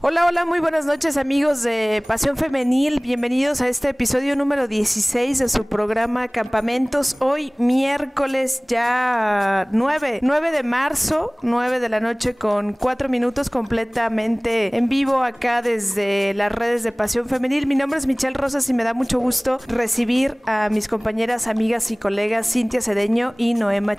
Hola, hola, muy buenas noches amigos de Pasión Femenil. Bienvenidos a este episodio número 16 de su programa Campamentos. Hoy miércoles ya 9, 9 de marzo, 9 de la noche con 4 minutos completamente en vivo acá desde las redes de Pasión Femenil. Mi nombre es Michelle Rosas y me da mucho gusto recibir a mis compañeras, amigas y colegas Cintia Cedeño y Noema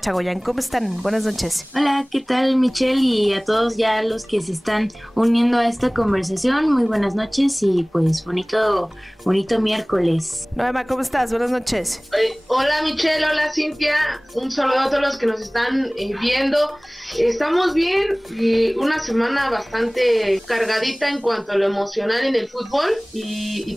Chagoyán. ¿Cómo están? Buenas noches. Hola, ¿qué tal Michelle? Y a todos ya los que se están uniendo a esta conversación. Muy buenas noches y pues bonito, bonito miércoles. Noema, ¿cómo estás? Buenas noches. Eh, hola Michelle, hola Cintia. Un saludo a todos los que nos están eh, viendo. Estamos bien y una semana bastante cargadita en cuanto a lo emocional en el fútbol y,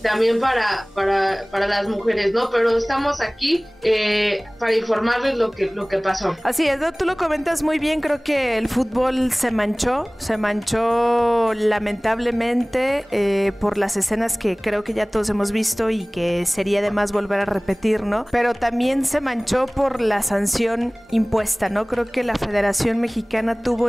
también para, para, para, las mujeres, ¿no? Pero estamos aquí eh, para informarles lo que, lo que pasó. Así es, tú lo comentas muy bien, creo que el fútbol se manchó, se manchó lamentablemente eh, por las escenas que creo que ya todos hemos visto y que sería de más volver a repetir, ¿no? Pero también se manchó por la sanción impuesta, ¿no? Creo que la Federación Mexicana tuvo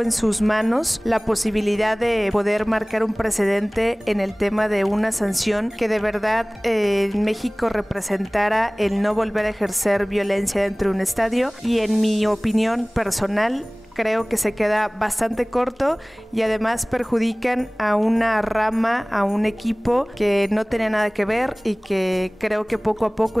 en sus manos la posibilidad de poder marcar un precedente en el tema de una sanción que de verdad eh, en México representara el no volver a ejercer violencia dentro de un estadio y en mi opinión personal creo que se queda bastante corto y además perjudican a una rama, a un equipo que no tenía nada que ver y que creo que poco a poco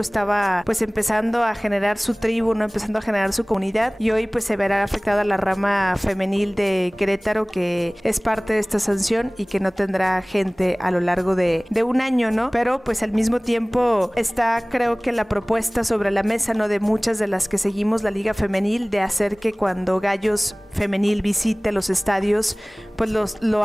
estaba pues empezando a generar su tribu, no empezando a generar su comunidad y hoy pues se verá afectada la rama femenil de Querétaro que es parte de esta sanción y que no tendrá gente a lo largo de, de un año, ¿no? Pero pues al mismo tiempo está creo que la propuesta sobre la mesa, ¿no? De muchas de las que seguimos la liga femenil de hacer que cuando Gallos femenil visite los estadios, pues los, lo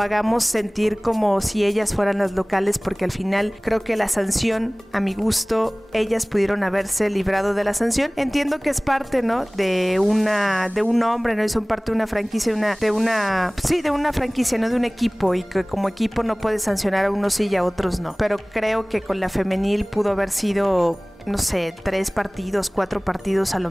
hagamos sentir como si ellas fueran las locales, porque al final creo que la sanción, a mi gusto, ellas pudieron haberse librado de la sanción. Entiendo que es parte, ¿no? De una, de un hombre, ¿no? Y son parte de una franquicia, una, de una, sí, de una franquicia, no de un equipo, y que como equipo no puede sancionar a unos sí y a otros no. Pero creo que con la femenil pudo haber sido no sé, tres partidos, cuatro partidos, a lo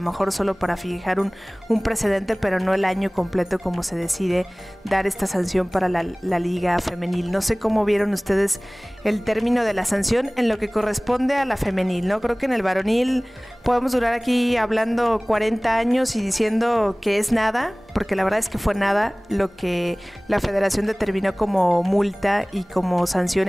mejor solo para fijar un, un precedente, pero no el año completo como se decide dar esta sanción para la, la, liga femenil. No sé cómo vieron ustedes el término de la sanción en lo que corresponde a la femenil, ¿no? Creo que en el varonil podemos durar aquí hablando 40 años y diciendo que es nada, porque la verdad es que fue nada lo que la federación determinó como multa y como sanción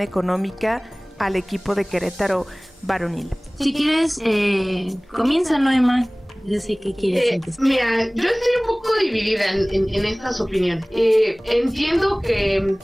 económica al equipo de Querétaro varonil. Si quieres, eh, comienza Noema. Yo sé qué quieres. Eh, mira, yo estoy un poco dividida en, estas opiniones. Eh, entiendo que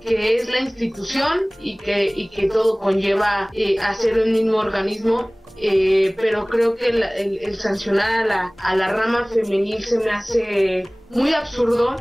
que es la institución y que, y que todo conlleva eh, hacer un mismo organismo, pero creo que el, sancionar a la, a la rama femenil se me hace muy absurdo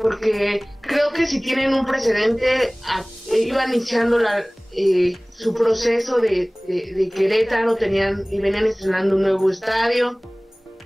porque creo que si tienen un precedente, iba iniciando la, eh, su proceso de, de, Querétaro, tenían y venían estrenando un nuevo estadio.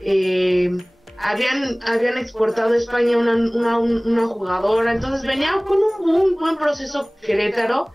Eh, habían, habían exportado a España una, una, jugadora, entonces venía con un, buen proceso Querétaro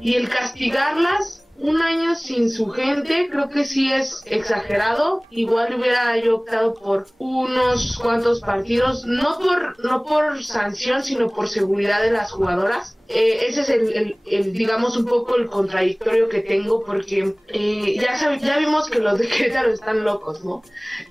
y el castigarlas un año sin su gente creo que sí es exagerado. Igual hubiera yo optado por unos cuantos partidos, no por, no por sanción, sino por seguridad de las jugadoras. Eh, ese es el, digamos, un poco el contradictorio que tengo porque eh, ya, ya vimos que los de Querétaro están locos, ¿no?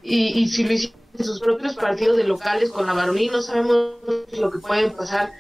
Y, y si lo hicieron en sus propios partidos de locales con la varonil, no sabemos lo que puede pasar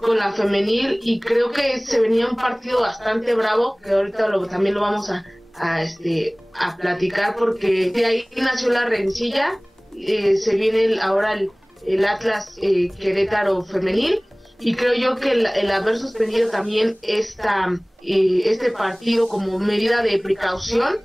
con la femenil y creo que se venía un partido bastante bravo que ahorita lo, también lo vamos a, este a platicar porque de ahí nació la rencilla eh, se viene el, ahora el, el Atlas eh, Querétaro femenil y creo yo que el, el haber suspendido también esta eh, este partido como medida de precaución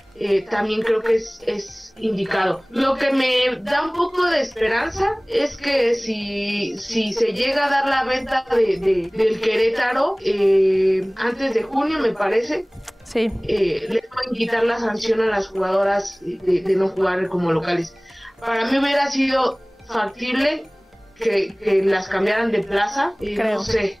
también creo que es, es indicado. Lo que me da un poco de esperanza es que si, si se llega a dar la venta de, del Querétaro eh, antes de junio, me parece, sí. eh, les pueden quitar la sanción a las jugadoras de, no jugar como locales. Para mí hubiera sido factible que, las cambiaran de plaza, eh, no sé,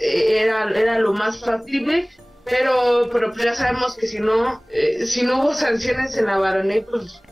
eh, era, era lo más factible, pero, pero ya sabemos que si no, si no hubo sanciones en la varonil, pues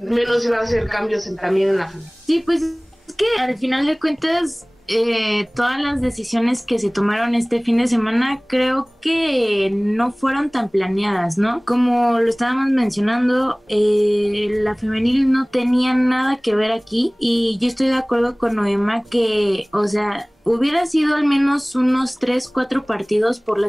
menos se va a hacer cambios en, también en la Sí, pues es que al final de cuentas eh, todas las decisiones que se tomaron este fin de semana creo que no fueron tan planeadas, ¿no? Como lo estábamos mencionando, eh, la femenil no tenía nada que ver aquí y yo estoy de acuerdo con Noema que, o sea, hubiera sido al menos unos 3, 4 partidos por la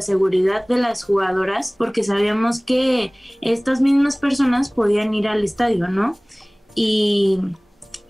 seguridad de las jugadoras, porque sabíamos que estas mismas personas podían ir al estadio, ¿no? Y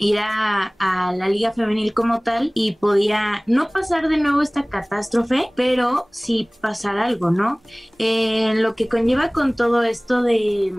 ir a, la liga femenil como tal y podía no pasar de nuevo esta catástrofe, pero sí pasar algo, ¿no? Eh, lo que conlleva con todo esto de,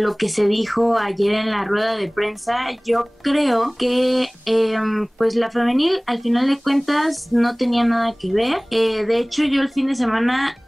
lo que se dijo ayer en la rueda de prensa, yo creo que em, pues la femenil al final de cuentas no tenía nada que ver. Eh, de hecho yo el fin de semana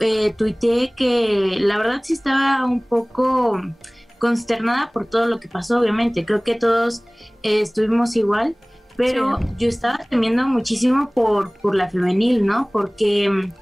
eh, tuiteé que la verdad sí estaba un poco consternada por todo lo que pasó, obviamente. Creo que todos eh, estuvimos igual, pero yo estaba temiendo muchísimo por, por la femenil, ¿no? Porque mm,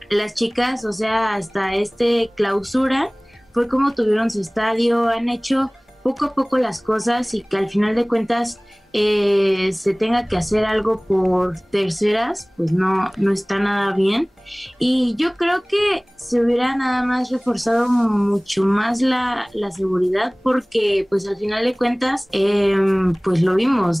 las chicas, o sea, hasta este clausura, fue como tuvieron su estadio, han hecho poco a poco las cosas y que al final de cuentas eh, se tenga que hacer algo por terceras, pues no, no está nada bien. Y yo creo que se hubiera nada más reforzado mucho más la, seguridad porque pues al final de cuentas em, pues lo vimos,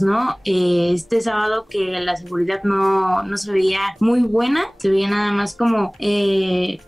¿no? Eh, este sábado que la seguridad no, no se veía muy buena, se veía nada más como, eh,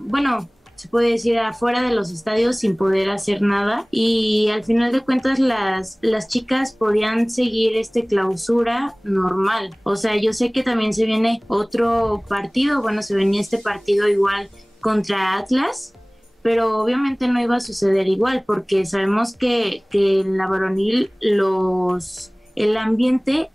bueno, se puede decir, afuera de los estadios sin poder hacer nada. Y al final de cuentas las, las chicas podían seguir este clausura normal. O sea, yo sé que también se viene otro partido, bueno, se venía este partido igual contra Atlas, pero obviamente no iba a suceder igual porque sabemos que, que en la varonil los el ambiente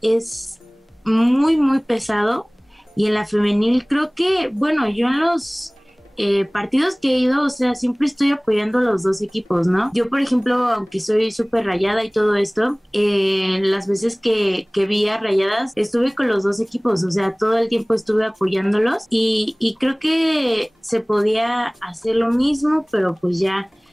es muy muy pesado y en la femenil creo que bueno yo en los eh, partidos que he ido, o sea, siempre estoy apoyando a los dos equipos, ¿no? Yo, por ejemplo, aunque soy súper rayada y todo esto, eh, las veces que, que vi a rayadas, estuve con los dos equipos, o sea, todo el tiempo estuve apoyándolos y, y creo que se podía hacer lo mismo, pero pues ya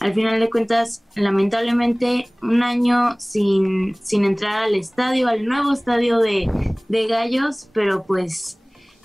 al final de cuentas, lamentablemente, un año sin, sin entrar al estadio, al nuevo estadio de, de Gallos, pero pues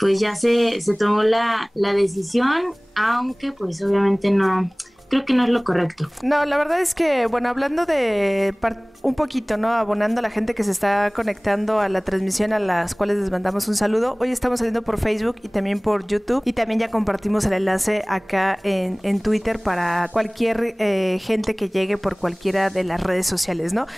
pues ya se, se tomó la, la decisión, aunque pues obviamente no, creo que no es lo correcto. No, la verdad es que, bueno, hablando de un poquito, ¿no? Abonando a la gente que se está conectando a la transmisión, a las cuales les mandamos un saludo. Hoy estamos saliendo por Facebook y también por YouTube. Y también ya compartimos el enlace acá en, en Twitter para cualquier eh, gente que llegue por cualquiera de las redes sociales, ¿no?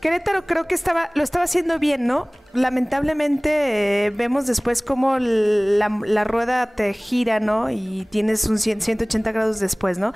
Querétaro creo que estaba, lo estaba haciendo bien, ¿no? Lamentablemente eh, vemos después cómo la, rueda te gira, ¿no? Y tienes un 180 grados después, ¿no?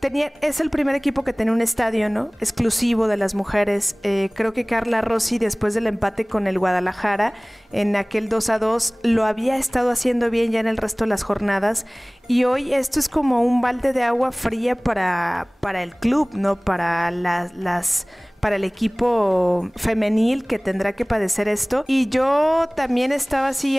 Tenía, es el primer equipo que tiene un estadio, ¿no? Exclusivo de las mujeres. Eh, creo que Carla Rossi, después del empate con el Guadalajara, en aquel 2 a 2, lo había estado haciendo bien ya en el resto de las jornadas. Y hoy esto es como un balde de agua fría para, para el club, ¿no? Para las para el equipo femenil que tendrá que padecer esto. Y yo también estaba así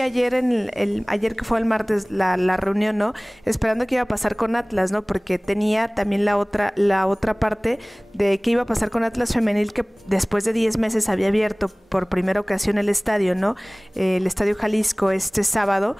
ayer en el, ayer que fue el martes la, la, reunión, ¿no? Esperando qué iba a pasar con Atlas, ¿no? Porque tenía también la otra, la otra parte de qué iba a pasar con Atlas femenil que después de 10 meses había abierto por primera ocasión el estadio, ¿no? el Estadio Jalisco este sábado.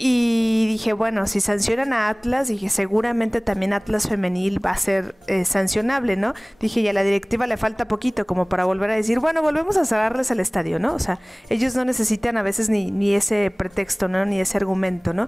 Y dije, bueno, si sancionan a Atlas, dije, seguramente también Atlas femenil va a ser eh, sancionable, ¿no? Dije, y a la directiva le falta poquito como para volver a decir, bueno, volvemos a cerrarles el estadio, ¿no? O sea, ellos no necesitan a veces ni, ni ese pretexto, ¿no? Ni ese argumento, ¿no?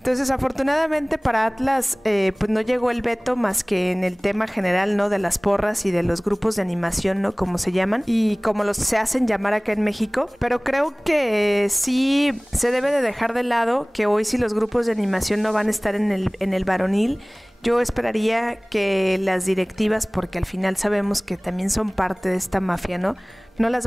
Entonces, afortunadamente para Atlas, eh, pues no llegó el veto más que en el tema general, ¿no? De las porras y de los grupos de animación, ¿no? Como se llaman y como los se hacen llamar acá en México. Pero creo que sí se debe de dejar de lado que hoy si los grupos de animación no van a estar en el, en el varonil. Yo esperaría que las directivas, porque al final sabemos que también son parte de esta mafia, ¿no? No las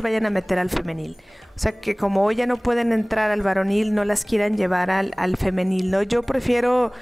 vayan a meter al femenil. O sea, que como hoy ya no pueden entrar al varonil, no las quieran llevar al, femenil, ¿no? Yo prefiero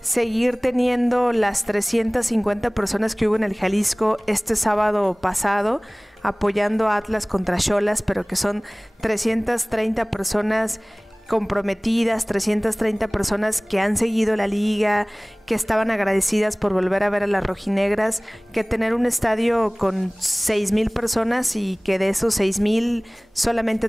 seguir teniendo las 350 personas que hubo en el Jalisco este sábado pasado apoyando a Atlas contra Cholas, pero que son 330 personas comprometidas, 330 personas que han seguido la liga, que estaban agradecidas por volver a ver a las rojinegras, que tener un estadio con 6 mil personas y que de esos 6 mil solamente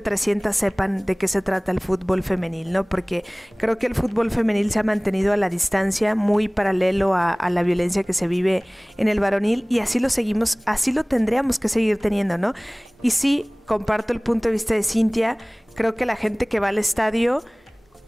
300 sepan de qué se trata el fútbol femenil, ¿no? Porque creo que el fútbol femenil se ha mantenido a la distancia, muy paralelo a, a la violencia que se vive en el varonil y así lo seguimos, así lo tendríamos que seguir teniendo, ¿no? Y sí, comparto el punto de vista de Cintia, creo que la gente que va al estadio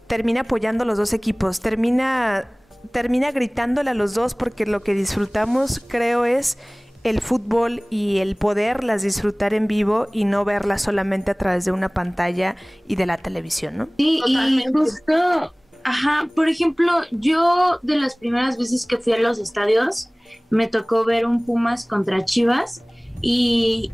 termina apoyando a los dos equipos, termina, termina gritándole a los dos porque lo que disfrutamos creo es el fútbol y el poderlas disfrutar en vivo y no verlas solamente a través de una pantalla y de la televisión, ¿no? Sí, y justo, ajá, por ejemplo, yo de las primeras veces que fui a los estadios, me tocó ver un Pumas contra Chivas y,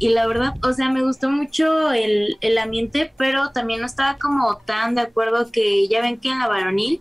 la verdad, o sea, me gustó mucho el, el, ambiente, pero también no estaba como tan de acuerdo que ya ven que en la varonil,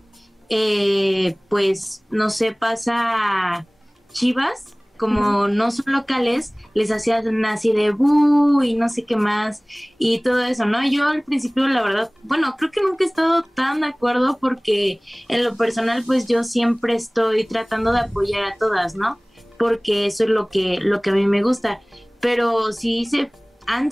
eh, pues, no sé, pasa Chivas, como no son locales, les hacían así de bu y no sé qué más y todo eso, ¿no? Yo al principio, la verdad, bueno, creo que nunca he estado tan de acuerdo porque en lo personal, pues yo siempre estoy tratando de apoyar a todas, ¿no? Porque eso es lo que, lo que a mí me gusta pero sí se han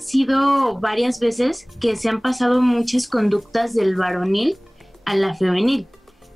sido varias veces que se han pasado muchas conductas del varonil a la femenil.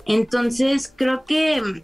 Entonces creo que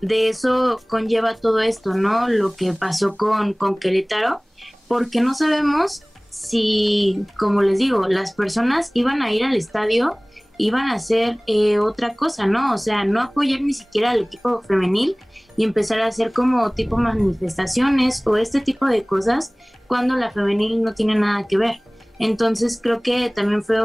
de eso conlleva todo esto, ¿no? Lo que pasó con, con Querétaro, porque no sabemos si, como les digo, las personas iban a ir al estadio, iban a hacer eh, otra cosa, ¿no? O sea, no apoyar ni siquiera al equipo femenil, y empezar a hacer como tipo manifestaciones o este tipo de cosas cuando la femenil no tiene nada que ver. Entonces creo que también fue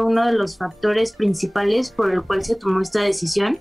uno de los factores principales por el cual se tomó esta decisión.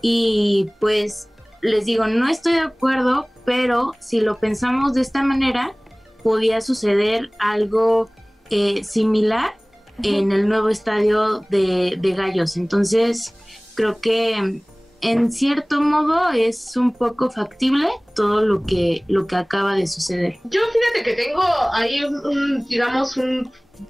Y pues les digo, no estoy de acuerdo, pero si lo pensamos de esta manera, podía suceder algo eh, similar en el nuevo estadio de, de Gallos. Entonces creo que en cierto modo es un poco factible todo lo que lo que acaba de suceder. Yo fíjate que tengo ahí un, digamos un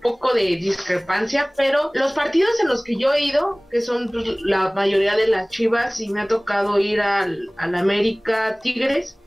poco de discrepancia, pero los partidos en los que yo he ido, que son pues, la mayoría de las Chivas y me ha tocado ir al, América Tigres,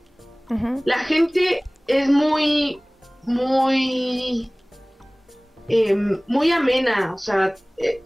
la gente es muy muy em, muy amena, o sea, eh,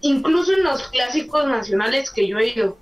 incluso en los clásicos nacionales que yo he ido,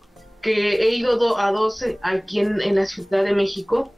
que he ido a 12 aquí en, la Ciudad de México,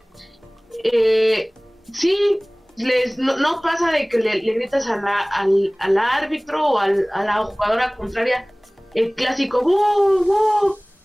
eh, sí, les, no, pasa de que le, gritas a la, al, al, árbitro o a la jugadora contraria el clásico,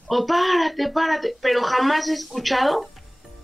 o párate, párate, pero jamás he escuchado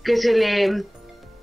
que se le,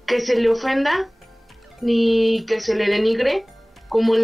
que se le ofenda ni que se le denigre como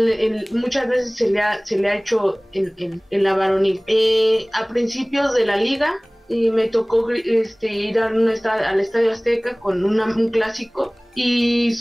muchas veces se le ha, se le ha hecho en, la varonil. Eh, a principios de la liga, y me tocó este, ir a un al Estadio Azteca con un clásico y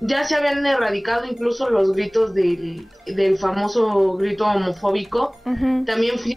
ya se habían erradicado incluso los gritos del, famoso grito homofóbico. También fui,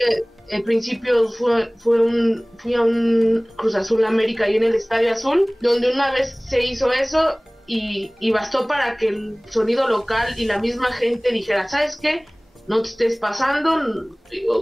al principio fue, fue un, fui a un Cruz Azul América ahí en el Estadio Azul, donde una vez se hizo eso y, y bastó para que el sonido local y la misma gente dijera, ¿sabes qué? No te estés pasando,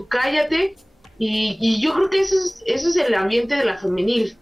cállate y, yo creo que eso es, eso es el ambiente de la femenil.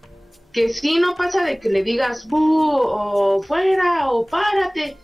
Que sí no pasa de que le digas o fuera o párate,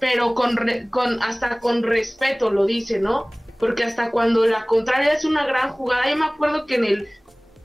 pero con, con hasta con respeto lo dice, ¿no? Porque hasta cuando la contraria es una gran jugada, yo me acuerdo que en el,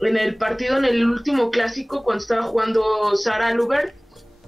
en el partido, en el último clásico, cuando estaba jugando Sara Luber,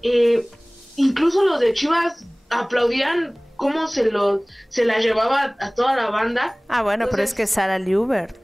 eh, incluso los de Chivas aplaudían cómo se lo se la llevaba a toda la banda. Ah, bueno, pero es que Sara Luber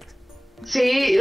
Sí,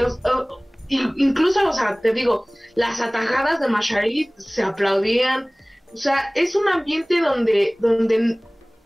incluso, o sea, te digo, las atajadas de Masharit se aplaudían. O sea, es un ambiente donde, donde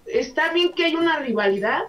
está bien que hay una rivalidad,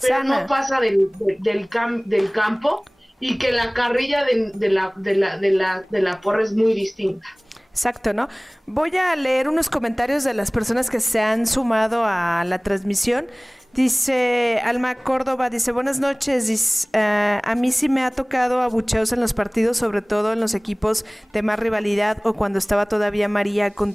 pero no pasa del, del, del campo y que la carrilla de, de, la, de, la, de, la, de la porra es muy distinta. Exacto, ¿no? Voy a leer unos comentarios de las personas que se han sumado a la transmisión. Dice Alma Córdoba, dice buenas noches, dice, eh, a mí sí me ha tocado abucheos en los partidos, sobre todo en los equipos de más rivalidad o cuando estaba todavía María con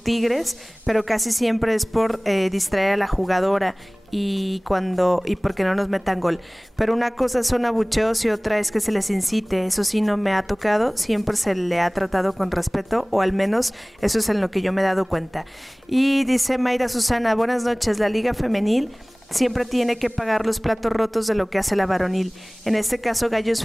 Tigres, pero casi siempre es por eh, distraer a la jugadora y cuando y porque no nos metan gol. Pero una cosa son abucheos y otra es que se les incite. Eso sí no me ha tocado, siempre se le ha tratado con respeto o al menos eso es en lo que yo me he dado cuenta. Y dice Mayra Susana, buenas noches, la Liga Femenil siempre tiene que pagar los platos rotos de lo que hace la varonil. En este caso, Gallos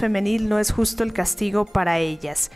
Femenil no es justo el castigo para ellas.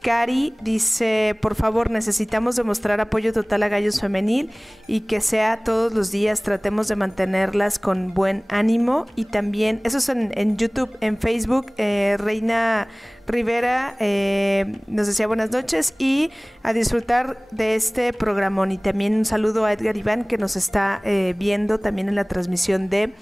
Cari dice, por favor, necesitamos demostrar apoyo total a Gallos Femenil y que sea todos los días, tratemos de mantenerlas con buen ánimo y también, eso es en, YouTube, en Facebook, eh, Reina Rivera eh, nos decía buenas noches y a disfrutar de este programón y también un saludo a Edgar Iván que nos está eh, viendo también en la transmisión de,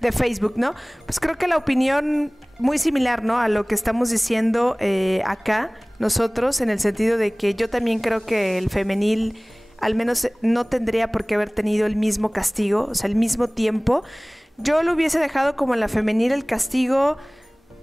de Facebook, ¿no? Pues creo que la opinión muy similar, ¿no? A lo que estamos diciendo acá nosotros, en el sentido de que yo también creo que el femenil al menos no tendría por qué haber tenido el mismo castigo, o sea, el mismo tiempo. Yo lo hubiese dejado como en la femenil el castigo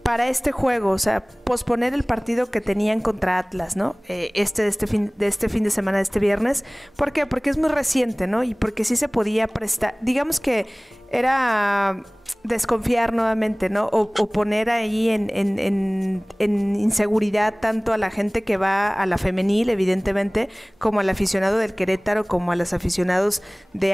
para este juego, o sea, posponer el partido que tenían contra Atlas, ¿no? Eh, este, de este fin, de este fin de semana, de este viernes. ¿Por qué? Porque es muy reciente, ¿no? Y porque sí se podía prestar. Digamos que era desconfiar nuevamente, ¿no? O, poner ahí en, en, en, inseguridad tanto a la gente que va a la femenil, evidentemente, como al aficionado del Querétaro, como a los aficionados de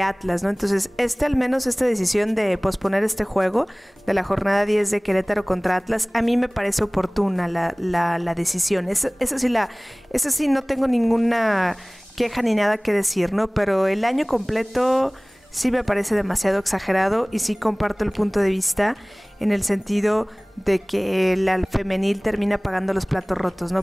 Atlas, ¿no? Entonces, este al menos, esta decisión de posponer este juego de la jornada 10 de Querétaro contra Atlas, a mí me parece oportuna la, la, la decisión. Esa, esa, sí la, esa sí no tengo ninguna queja ni nada que decir, ¿no? Pero el año completo sí me parece demasiado exagerado y sí comparto el punto de vista en el sentido de que el femenil termina pagando los platos rotos, ¿no?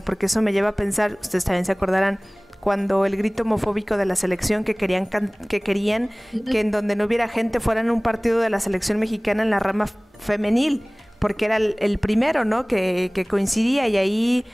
Porque eso me lleva a pensar, ustedes también se acordarán, cuando el grito homofóbico de la selección que querían que querían que en donde no hubiera gente fueran un partido de la selección mexicana en la rama femenil, porque era el, primero, ¿no? Que, que coincidía y ahí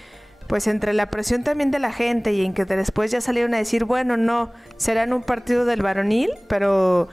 pues entre la presión también de la gente y en que después ya salieron a decir, bueno, no, serán un partido del varonil, pero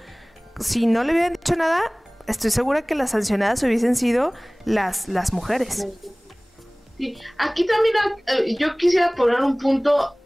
si no le hubieran dicho nada, estoy segura que las sancionadas hubiesen sido las, las mujeres. Sí, aquí también eh, yo quisiera poner un punto,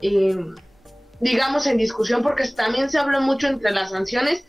digamos, en discusión, porque también se habla mucho entre las sanciones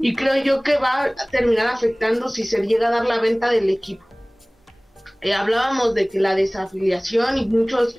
y creo yo que va a terminar afectando si se llega a dar la venta del equipo. Eh, hablábamos de que la desafiliación y muchos,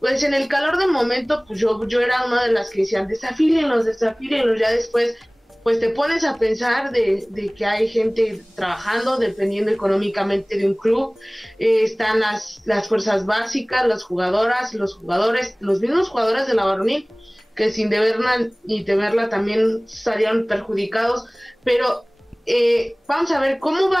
pues en el calor del momento, pues yo, yo era una de las que decían, desafílenlos, desafílenlos, ya después, pues te pones a pensar de, que hay gente trabajando, dependiendo económicamente de un club, eh, están las, las fuerzas básicas, las jugadoras, los jugadores, los mismos jugadores de la varonil, que sin deberla ni temerla también estarían perjudicados, pero eh, vamos a ver cómo va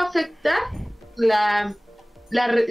a afectar la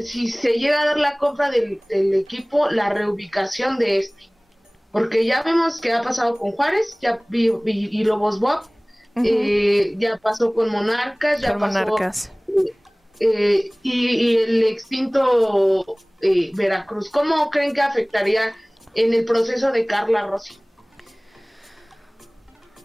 si se llega a dar la compra del, equipo, la reubicación de este. Porque ya vemos que ha pasado con Juárez ya, y, Lobos Bob, eh, ya pasó con Monarcas, ya pasó. Eh, y, el extinto eh, Veracruz. ¿Cómo creen que afectaría en el proceso de Carla Rossi?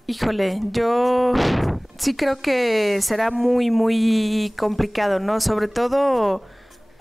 Híjole, yo sí creo que será muy, muy complicado, ¿no? Sobre todo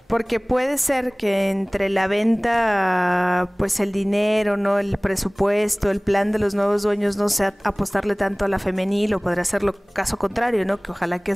porque puede ser que entre la venta, pues el dinero, no el presupuesto, el plan de los nuevos dueños no sea apostarle tanto a la femenil o podría ser lo caso contrario, ¿no? Que ojalá que,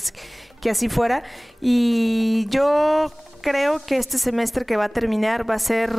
que así fuera. Y yo creo que este semestre que va a terminar va a ser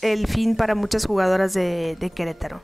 el fin para muchas jugadoras de Querétaro.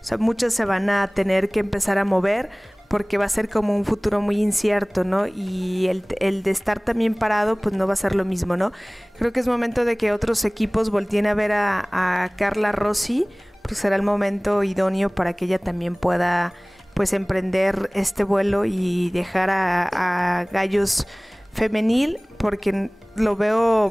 O sea, muchas se van a tener que empezar a mover porque va a ser como un futuro muy incierto, ¿no? Y el, el, de estar también parado, pues no va a ser lo mismo, ¿no? Creo que es momento de que otros equipos volteen a ver a, Carla Rossi, porque será el momento idóneo para que ella también pueda, pues, emprender este vuelo y dejar a, a Gallos femenil, porque lo veo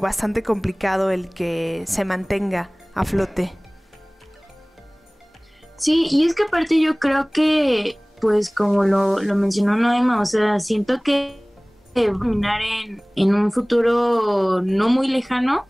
bastante complicado el que se mantenga a flote. Sí, y es que aparte yo creo que pues como lo, lo mencionó Noema, o sea, siento que va a terminar en, un futuro no muy lejano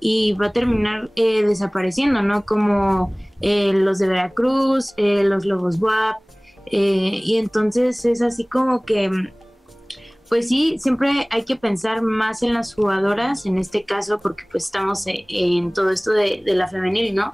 y va a terminar eh, desapareciendo, ¿no? Como eh, los de Veracruz, eh, los Lobos WAP, y entonces es así como que, pues sí, siempre hay que pensar más en las jugadoras, en este caso, porque pues estamos e, en todo esto de, la femenil, ¿no?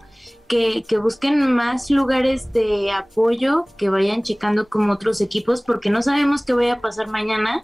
Que, que, busquen más lugares de apoyo, que vayan checando como otros equipos, porque no sabemos qué vaya a pasar mañana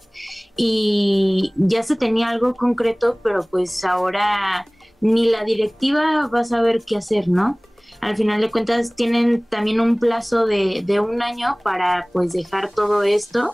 y ya se tenía algo concreto, pero pues ahora ni la directiva va a saber qué hacer, ¿no? Al final de cuentas tienen también un plazo de, de un año para pues dejar todo esto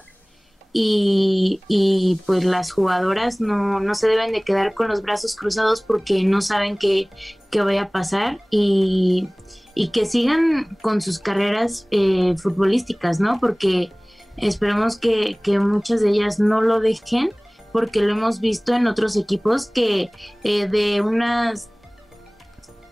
y, pues las jugadoras no, no, se deben de quedar con los brazos cruzados porque no saben qué, qué vaya a pasar y, y, que sigan con sus carreras eh, futbolísticas, ¿no? Porque esperemos que, que, muchas de ellas no lo dejen porque lo hemos visto en otros equipos que eh, de unas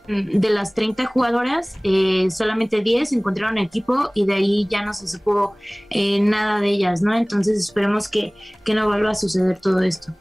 de las 30 jugadoras, eh, solamente 10 encontraron equipo y de ahí ya no se supo eh, nada de ellas, ¿no? Entonces esperemos que, no vuelva a suceder todo esto.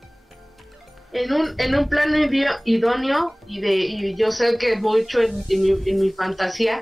En un, en un plano idóneo y, de, y yo sé que mucho en, en, mi, fantasía,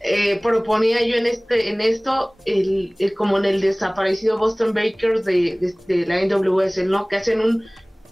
eh, proponía yo en este en esto el, como en el desaparecido Boston Bakers de, de, la NWS, ¿no? Que hacen un,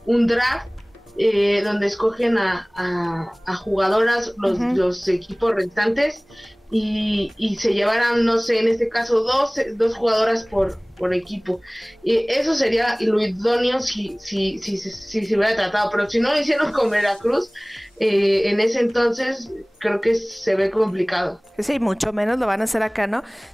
un draft eh, donde escogen a, a, jugadoras los, los, equipos restantes y, y, se llevaran, no sé, en este caso dos, dos jugadoras por, por equipo. Y eso sería lo idóneo si, si, si, si, se hubiera tratado, pero si no lo hicieron con Veracruz, eh, en ese entonces creo que se ve complicado. Sí, mucho menos lo van a hacer acá, ¿no?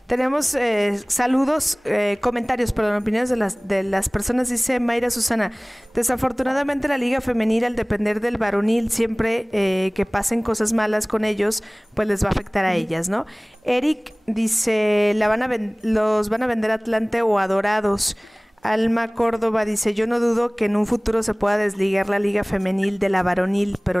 Tenemos eh, saludos, eh, comentarios, perdón, opiniones de las, de las personas, dice Mayra Susana. Desafortunadamente la liga femenil, al depender del varonil, siempre que pasen cosas malas con ellos, pues les va a afectar a ellas, ¿no? Eric dice, la van a los van a vender Atlante o Adorados. Alma Córdoba dice, yo no dudo que en un futuro se pueda desligar la liga femenil de la varonil, pero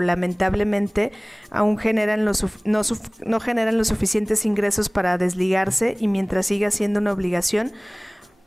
lamentablemente aún generan los, no, no generan los suficientes ingresos para desligarse y mientras siga siendo una obligación,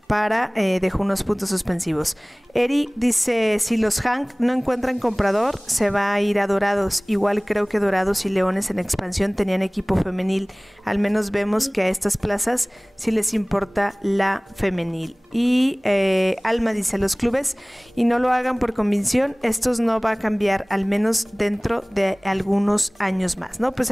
para, eh, dejó unos puntos suspensivos. Eri dice, si los Hank no encuentran comprador, se va a ir a Dorados. Igual creo que Dorados y Leones en expansión tenían equipo femenil. Al menos vemos que a estas plazas sí les importa la femenil. Y eh, Alma dice, los clubes, y no lo hagan por convicción, estos no va a cambiar, al menos dentro de algunos años más, ¿no? Pues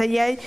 allí hay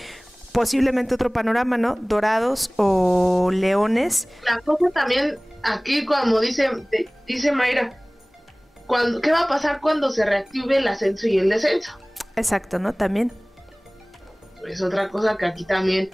posiblemente otro panorama, ¿no? Dorados o leones. La cosa también aquí como dice, dice Mayra, cuando, ¿qué va a pasar cuando se reactive el ascenso y el descenso? Exacto, ¿no? También. Es otra cosa que aquí también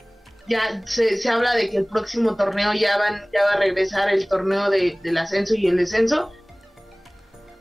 ya se, se habla de que el próximo torneo ya van ya va a regresar el torneo de, del ascenso y el descenso.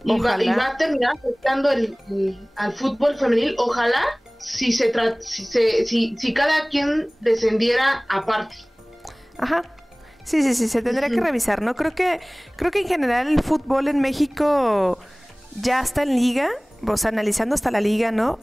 Y va, a terminar afectando el, al fútbol femenil. Ojalá si se si, se, si, si cada quien descendiera aparte. Ajá, Sí, sí, sí, se tendría que revisar, ¿no? Creo que, creo que en general el fútbol en México ya está en liga, o sea, analizando hasta la liga, ¿no?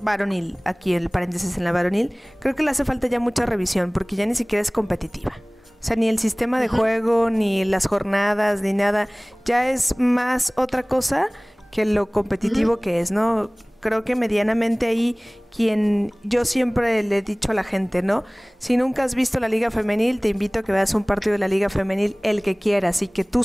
Varonil, aquí el paréntesis en la varonil, creo que le hace falta ya mucha revisión, porque ya ni siquiera es competitiva. O sea, ni el sistema de juego, ni las jornadas, ni nada, ya es más otra cosa que lo competitivo que es, ¿no? Creo que medianamente ahí quien yo siempre le he dicho a la gente, ¿no? Si nunca has visto la liga femenil, te invito a que veas un partido de la liga femenil el que quieras y que tú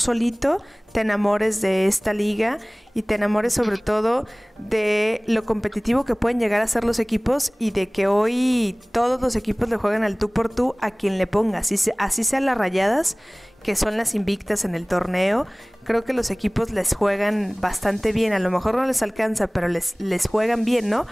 solito te enamores de esta liga y te enamores sobre todo de lo competitivo que pueden llegar a ser los equipos y de que hoy todos los equipos le juegan al tú por tú a quien le ponga, así, así sean las rayadas que son las invictas en el torneo. Creo que los equipos les juegan bastante bien. A lo mejor no les alcanza, pero les, les juegan bien, ¿no?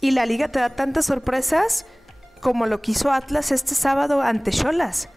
Y la liga te da tantas sorpresas como lo quiso Atlas este sábado ante Cholas.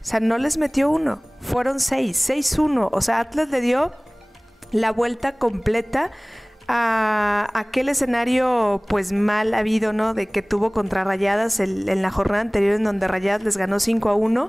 O sea, no les metió uno, fueron seis, seis uno. O sea, Atlas le dio la vuelta completa a aquel escenario pues mal habido, ¿no? De que tuvo contra Rayadas en la jornada anterior en donde Rayadas les ganó 5 a 1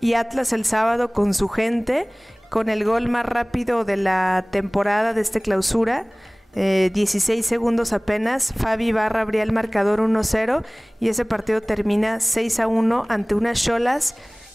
y Atlas el sábado con su gente, con el gol más rápido de la temporada de esta clausura. 16 eh, segundos apenas, Fabi Barra abría el marcador 1-0 y ese partido termina 6 a 1 ante unas Cholas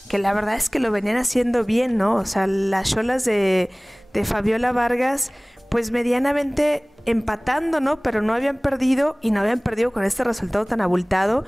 que la verdad es que lo venían haciendo bien, ¿no? O sea, las Cholas de, de Fabiola Vargas, pues medianamente empatando, ¿no? Pero no habían perdido y no habían perdido con este resultado tan abultado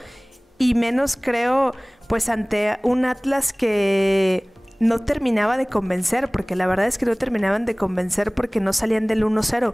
y menos creo pues ante un Atlas que no terminaba de convencer, porque la verdad es que no terminaban de convencer porque no salían del 1-0.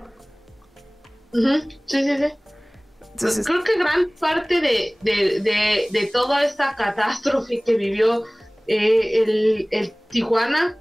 Sí, sí, sí. Creo que gran parte de, de, toda esta catástrofe que vivió eh, el, el, Tijuana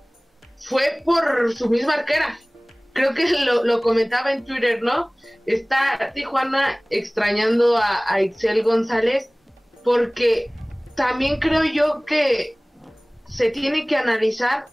fue por su misma arquera. Creo que lo, comentaba en Twitter, ¿no? Está Tijuana extrañando a, a Excel González porque también creo yo que se tiene que analizar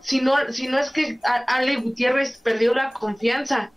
si no, si no es que Ale Gutiérrez perdió la confianza.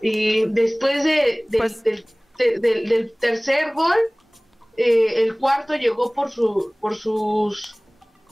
Y después de, pues del, tercer gol, eh, el cuarto llegó por su, por sus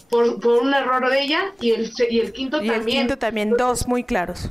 por, un error de ella y el, y el quinto también. El quinto también, dos muy claros.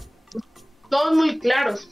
Dos muy claros.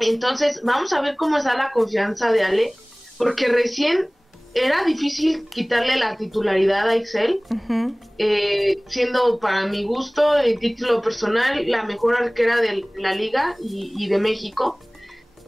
Entonces, vamos a ver cómo está la confianza de Ale, porque recién era difícil quitarle la titularidad a Excel, eh, siendo para mi gusto, el título personal, la mejor arquera de la liga y, de México.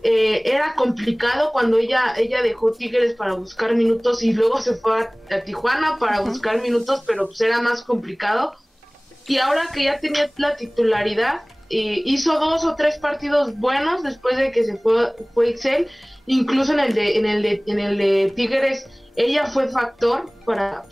Eh, era complicado cuando ella, ella dejó Tigres para buscar minutos y luego se fue a, Tijuana para buscar minutos, pero pues era más complicado. Y ahora que ya tenía la titularidad, eh, hizo dos o tres partidos buenos después de que se fue, fue Excel incluso en el de, en el de, en el de Tigres, ella fue factor para,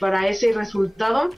para, ese resultado.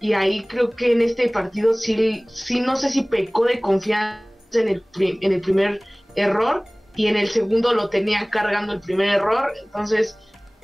Y ahí creo que en este partido sí, sí no sé si pecó de confianza en el, en el primer error y en el segundo lo tenía cargando el primer error. Entonces,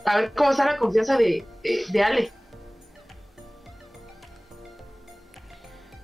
a ver cómo está la confianza de, de Ale.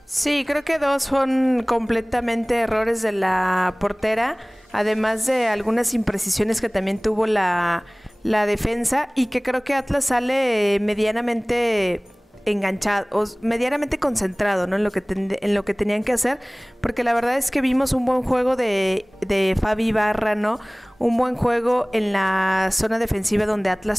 Sí, creo que dos son completamente errores de la portera además de algunas imprecisiones que también tuvo la, la defensa y que creo que Atlas sale medianamente enganchado, o medianamente concentrado ¿no? en, lo que en lo que tenían que hacer, porque la verdad es que vimos un buen juego de, de Fabi Barra, ¿no? Un buen juego en la zona defensiva donde Atlas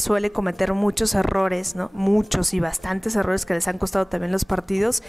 suele cometer muchos errores, ¿no? Muchos y bastantes errores que les han costado también los partidos.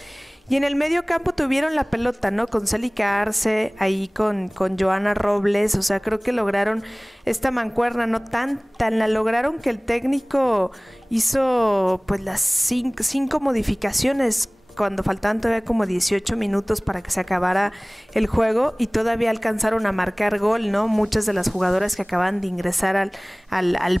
Y en el medio campo tuvieron la pelota, ¿no? Con Celica Arce, ahí con, con Joana Robles, o sea, creo que lograron esta mancuerna, no tan, tan la lograron que el técnico hizo pues las cinco, cinco modificaciones cuando faltaban todavía como 18 minutos para que se acabara el juego y todavía alcanzaron a marcar gol, ¿no? Muchas de las jugadoras que acaban de ingresar al, al,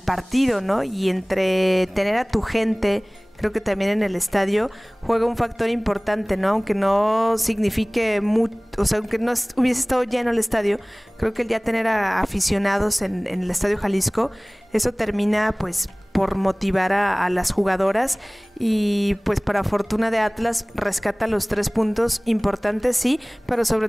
partido, ¿no? Y entre tener a tu gente creo que también en el estadio juega un factor importante, ¿no? Aunque no signifique mucho, o sea, aunque no hubiese estado lleno el estadio, creo que el ya tener a aficionados en, en el estadio Jalisco, eso termina pues por motivar a, las jugadoras y pues para fortuna de Atlas rescata los tres puntos importantes, sí, pero sobre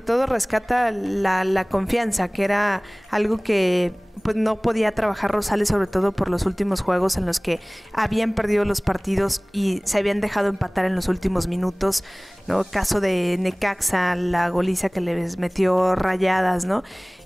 todo rescata la, la confianza, que era algo que pues no podía trabajar Rosales sobre todo por los últimos juegos en los que habían perdido los partidos y se habían dejado empatar en los últimos minutos, ¿no? Caso de Necaxa, la goliza que les metió rayadas, ¿no?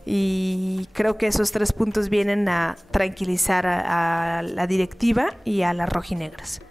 y creo que esos tres puntos vienen a tranquilizar a, la directiva y a las rojinegras.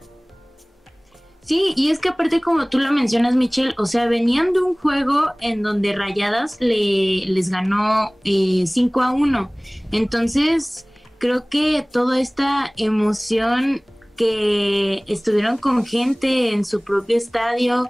Sí, y es que aparte como tú lo mencionas, Michelle, o sea, venían de un juego en donde Rayadas le, les ganó 5 eh, a 1. Entonces, creo que toda esta emoción que estuvieron con gente en su propio estadio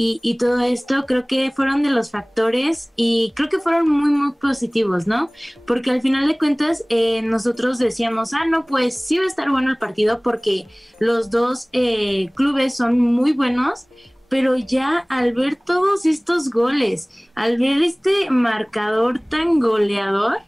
y, todo esto creo que fueron de los factores y creo que fueron muy, muy positivos, ¿no? Porque al final de cuentas eh, nosotros decíamos, ah, no, pues sí va a estar bueno el partido porque los dos eh, clubes son muy buenos, pero ya al ver todos estos goles, al ver este marcador tan goleador,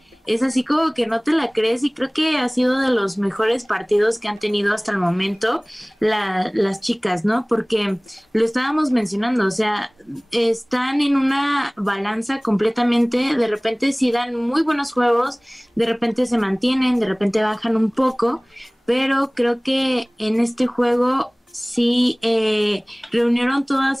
es así como que no te la crees y creo que ha sido de los mejores partidos que han tenido hasta el momento las chicas, ¿no? Porque lo estábamos mencionando, o sea, están en una balanza completamente, de repente sí dan muy buenos juegos, de repente se mantienen, de repente bajan un poco, pero creo que en este juego sí eh, reunieron todas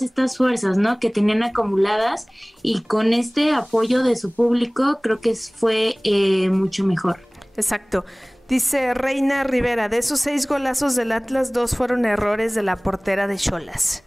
estas fuerzas, ¿no? Que tenían acumuladas y con este apoyo de su público creo que fue eh, mucho mejor. Exacto. Dice Reina Rivera, de esos seis golazos del Atlas, dos fueron errores de la portera de Cholas.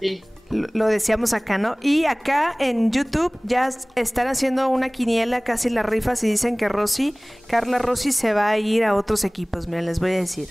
Sí. Lo, decíamos acá, ¿no? Y acá en YouTube ya están haciendo una quiniela, casi las rifas, y dicen que Rosy, Carla Rossi se va a ir a otros equipos. Miren, les voy a decir.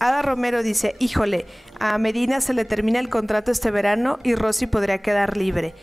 Ada Romero dice, híjole, a Medina se le termina el contrato este verano y Rosy podría quedar libre.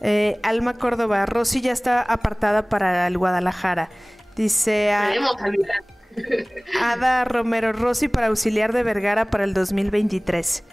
Eh, Alma Córdoba, Rosy ya está apartada para el Guadalajara. Dice Ada Romero, Rosy para auxiliar de Vergara para el 2023.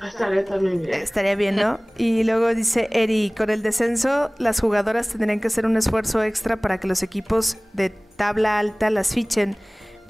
Ah, estaría también bien. Estaría bien, ¿no? Y luego dice Eri, con el descenso las jugadoras tendrían que hacer un esfuerzo extra para que los equipos de tabla alta las fichen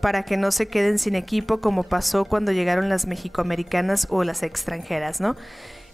para que no se queden sin equipo como pasó cuando llegaron las mexicoamericanas o las extranjeras, ¿no?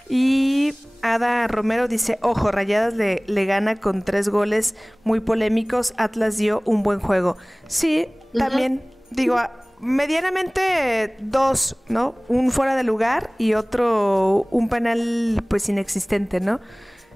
Y Ada Romero dice, ojo, Rayadas le, le, gana con tres goles muy polémicos, Atlas dio un buen juego. Sí, también, digo, medianamente dos, ¿no? Un fuera de lugar y otro, un penal pues inexistente, ¿no?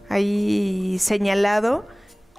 Ahí señalado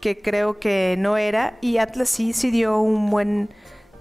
que creo que no era y Atlas sí, sí dio un buen,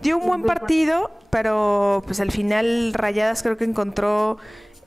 dio un buen partido, pero pues al final Rayadas creo que encontró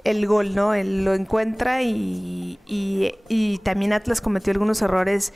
el gol, ¿no? Él lo encuentra y, y, también Atlas cometió algunos errores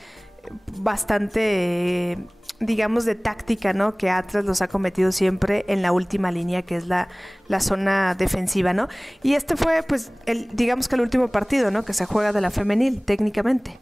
bastante, digamos, de táctica, ¿no? Que Atlas los ha cometido siempre en la última línea, que es la, la zona defensiva, ¿no? Y este fue, pues, el, digamos que el último partido, ¿no? Que se juega de la femenil, técnicamente.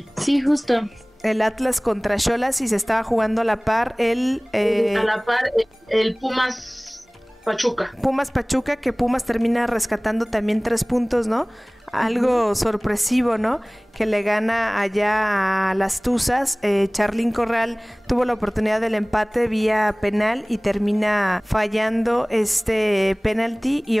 Sí, justo. El Atlas contra Cholas y se estaba jugando a la par el... Eh, a la par el Pumas Pachuca. Pumas Pachuca, que Pumas termina rescatando también tres puntos, ¿no? Algo sorpresivo, ¿no? Que le gana allá a las Tuzas. Eh, Charlín Corral tuvo la oportunidad del empate vía penal y termina fallando este penalti. Y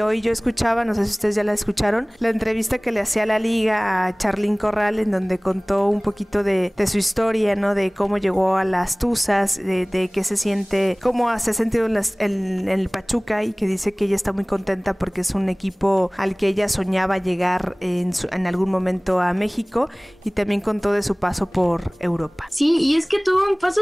hoy yo escuchaba, no sé si ustedes ya la escucharon, la entrevista que le hacía la liga a Charlín Corral, en donde contó un poquito de, su historia, ¿no? De cómo llegó a las Tuzas, de, qué se siente, cómo se ha sentido en, el Pachuca y que dice que ella está muy contenta porque es un equipo al que ella soñaba llegar en, en algún momento a México y también contó de su paso por Europa. Sí, y es que tuvo un paso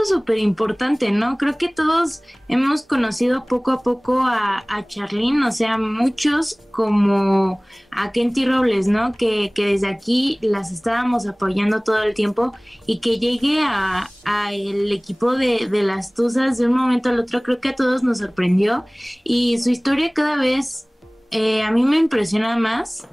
súper importante, ¿no? Creo que todos hemos conocido poco a poco a, a Charlene, o sea, muchos como a Kenty Robles, ¿no? Que, desde aquí las estábamos apoyando todo el tiempo y que llegue a, el equipo de, de, las Tuzas de un momento al otro, creo que a todos nos sorprendió y su historia cada vez eh, a mí me impresiona más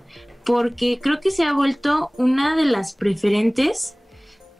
porque creo que se ha vuelto una de las preferentes,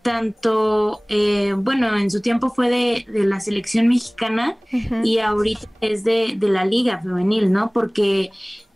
tanto, eh, bueno, en su tiempo fue de, la selección mexicana y ahorita es de, la liga femenil, ¿no? Porque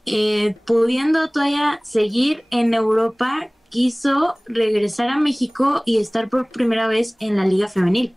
eh, pudiendo todavía seguir en Europa, quiso regresar a México y estar por primera vez en la liga femenil.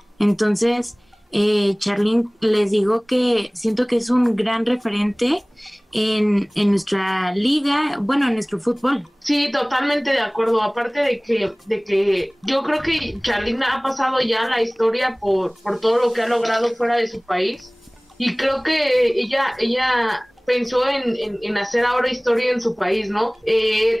Entonces, eh, Charlene, les digo que siento que es un gran referente en, nuestra liga, bueno, en nuestro fútbol. Sí, totalmente de acuerdo. Aparte de que, de que yo creo que Charlene ha pasado ya la historia por, por todo lo que ha logrado fuera de su país. Y creo que ella, ella pensó en, en, hacer ahora historia en su país, ¿no? Eh,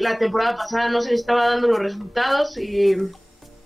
la temporada pasada no se le estaba dando los resultados y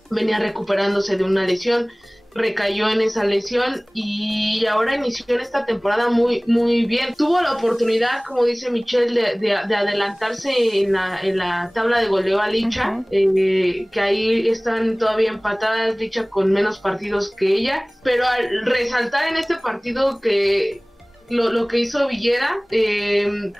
venía recuperándose de una lesión recayó en esa lesión y ahora inició en esta temporada muy muy bien. Tuvo la oportunidad, como dice Michelle, de, adelantarse en la, en la, tabla de goleo a Licha, eh, que ahí están todavía empatadas, Licha con menos partidos que ella, pero al resaltar en este partido que lo, lo que hizo Villera, eh,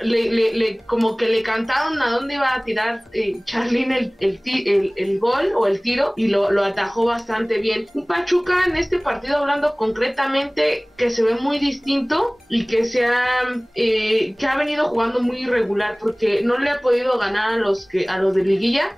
le, como que le cantaron a dónde iba a tirar eh, Charlene el, el, el, gol o el tiro y lo, lo, atajó bastante bien. Un Pachuca en este partido hablando concretamente que se ve muy distinto y que se ha, eh, que ha venido jugando muy irregular porque no le ha podido ganar a los que a los de liguilla.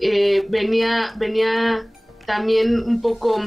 Eh, venía venía también un poco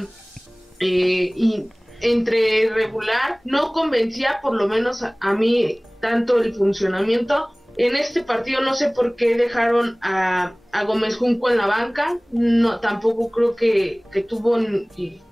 y entre regular, no convencía por lo menos a, mí tanto el funcionamiento. En este partido no sé por qué dejaron a, Gómez Junco en la banca, no tampoco creo que, tuvo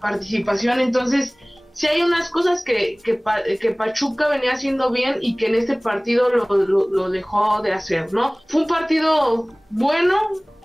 participación, entonces si hay unas cosas que, que, Pachuca venía haciendo bien y que en este partido lo, dejó de hacer, ¿no? Fue un partido bueno,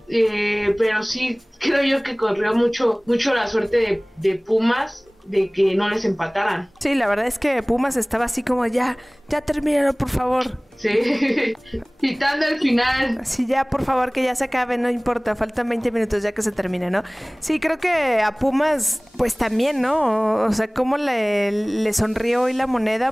eh, pero sí creo yo que corrió mucho, mucho la suerte de, de Pumas de que no les empataran. Sí, la verdad es que Pumas estaba así como ya, ya termínalo por favor. Sí, quitando el final. Sí, ya por favor que ya se acabe, no importa, faltan 20 minutos ya que se termine, ¿no? Sí, creo que a Pumas pues también, ¿no? O sea, cómo le, le sonrió hoy la moneda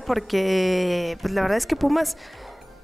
porque pues la verdad es que Pumas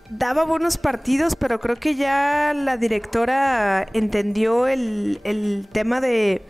daba buenos partidos, pero creo que ya la directora entendió el, el tema de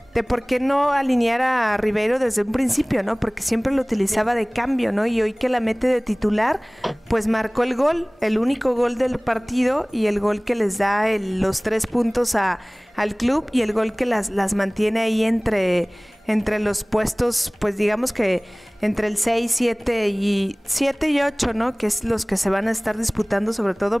de por qué no alinear a Ribeiro desde un principio, ¿no? Porque siempre lo utilizaba de cambio, ¿no? Y hoy que la mete de titular, pues marcó el gol, el único gol del partido y el gol que les da los tres puntos a, al club y el gol que las, las mantiene ahí entre entre los puestos, pues digamos que entre el 6, 7 y 7 y 8, ¿no? Que es los que se van a estar disputando sobre todo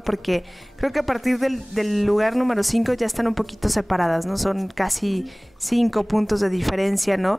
porque creo que a partir del, lugar número 5 ya están un poquito separadas, ¿no? Son casi 5 puntos de diferencia, ¿no?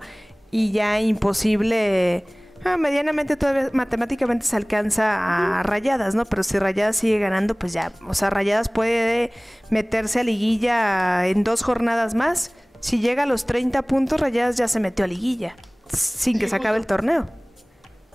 Y ya imposible... Ah, medianamente todavía matemáticamente se alcanza a rayadas, ¿no? Pero si rayadas sigue ganando, pues ya, o sea, rayadas puede meterse a liguilla en dos jornadas más si llega a los 30 puntos, Rayadas ya se metió a liguilla, sin que se acabe el torneo.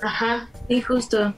Ajá. Sí, justo.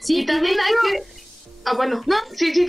Sí, y también hay que... Ah, bueno. No, sí, sí.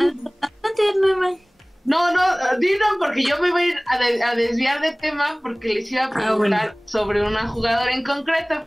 No, no, dino porque yo me voy a ir a, desviar de tema porque les iba a ah, preguntar sobre una jugadora en concreto.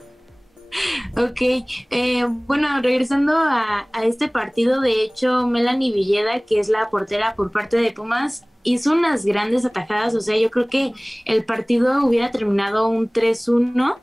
Ok, eh, bueno, regresando a, a, este partido, de hecho, Melanie Villeda, que es la portera por parte de Pumas, hizo unas grandes atajadas, o sea, yo creo que el partido hubiera terminado un 3-1,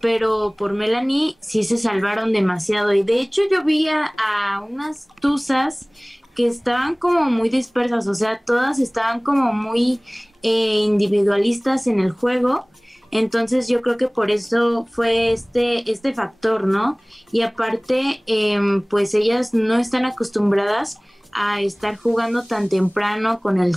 pero por Melanie sí se salvaron demasiado. Y de hecho yo vi a, unas tuzas que estaban como muy dispersas, o sea, todas estaban como muy eh, individualistas en el juego. Entonces yo creo que por eso fue este, este factor, ¿no? Y aparte, em, pues ellas no están acostumbradas a estar jugando tan temprano con el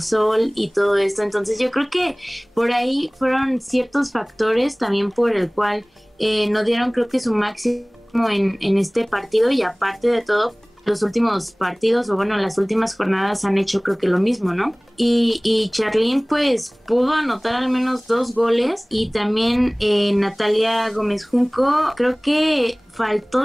sol y todo esto. Entonces yo creo que por ahí fueron ciertos factores también por el cual eh, no dieron creo que su máximo en, en este partido y aparte de todo los últimos partidos o bueno las últimas jornadas han hecho creo que lo mismo, ¿no? Y, y Charlene pues pudo anotar al menos dos goles y también eh, Natalia Gómez Junco creo que faltó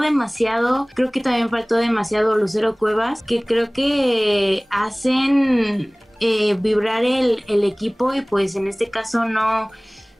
demasiado, creo que también faltó demasiado Lucero Cuevas que creo que hacen eh, vibrar el, el equipo y pues en este caso no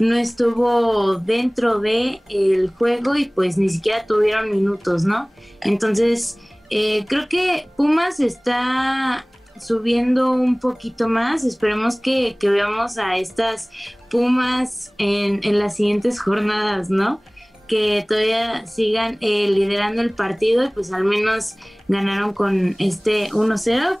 no estuvo dentro de el juego y pues ni siquiera tuvieron minutos, ¿no? Entonces, eh, creo que Pumas está subiendo un poquito más. Esperemos que, veamos a estas Pumas en, las siguientes jornadas, ¿no? Que todavía sigan eh, liderando el partido y pues al menos ganaron con este 1-0,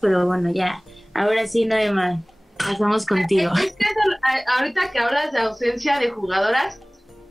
pero bueno, ya, ahora sí, no hay más. Pasamos contigo. ahorita que hablas de ausencia de jugadoras,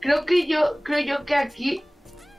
creo que yo, creo yo que aquí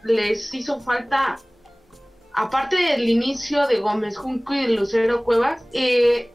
les hizo falta aparte del inicio de Gómez Junco y Lucero Cuevas, eh,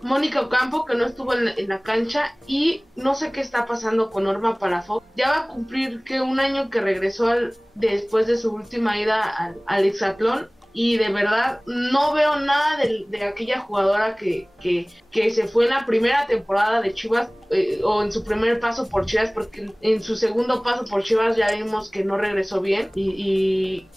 Mónica Ocampo, que no estuvo en la, cancha, y no sé qué está pasando con Norma Palafox. Ya va a cumplir que un año que regresó después de su última ida al, al Exatlón y de verdad no veo nada de, aquella jugadora que, que, se fue en la primera temporada de Chivas eh, o en su primer paso por Chivas porque en su segundo paso por Chivas ya vimos que no regresó bien y,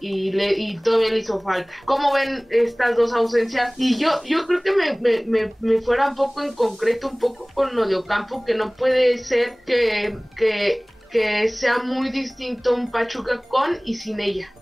y, le, y todavía le hizo falta. ¿Cómo ven estas dos ausencias? Y yo, yo creo que me, me, me, fuera un poco en concreto, un poco con lo de Ocampo, que no puede ser que, que, que sea muy distinto un Pachuca con y sin ella.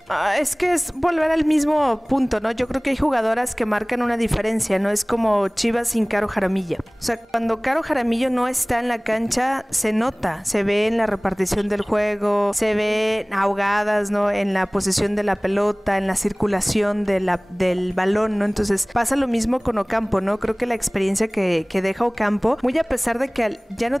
Ah, es que es volver al mismo punto, ¿no? Yo creo que hay jugadoras que marcan una diferencia, ¿no? Es como Chivas sin Caro Jaramillo. O sea, cuando Caro Jaramillo no está en la cancha, se nota, se ve en la repartición del juego, se ve ahogadas, ¿no? En la posesión de la pelota, en la circulación de la, del balón, ¿no? Entonces pasa lo mismo con Ocampo, ¿no? Creo que la experiencia que, que deja Ocampo, muy a pesar de que ya no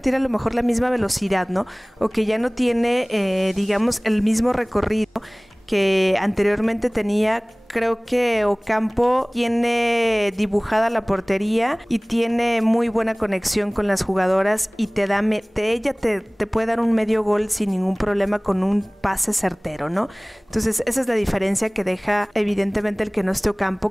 tiene a lo mejor la misma velocidad, ¿no? O que ya no tiene, eh, digamos, el mismo recorrido que anteriormente tenía creo que Ocampo tiene dibujada la portería y tiene muy buena conexión con las jugadoras y te da, ella te, puede dar un medio gol sin ningún problema con un pase certero, ¿no? Entonces esa es la diferencia que deja evidentemente el que no esté Ocampo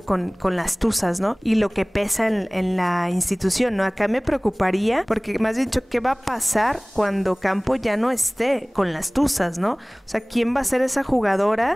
con, con las tuzas, ¿no? Y lo que pesa en, en la institución, ¿no? Acá me preocuparía porque más dicho, ¿qué va a pasar cuando Ocampo ya no esté con las tuzas, ¿no? O sea, ¿quién va a ser esa jugadora?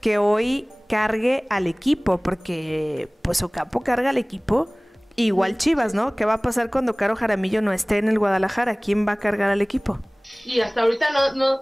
Que hoy cargue al equipo, porque pues Ocampo carga al equipo. Igual Chivas, ¿no? ¿Qué va a pasar cuando Caro Jaramillo no esté en el Guadalajara? ¿Quién va a cargar al equipo? Y hasta ahorita no, no,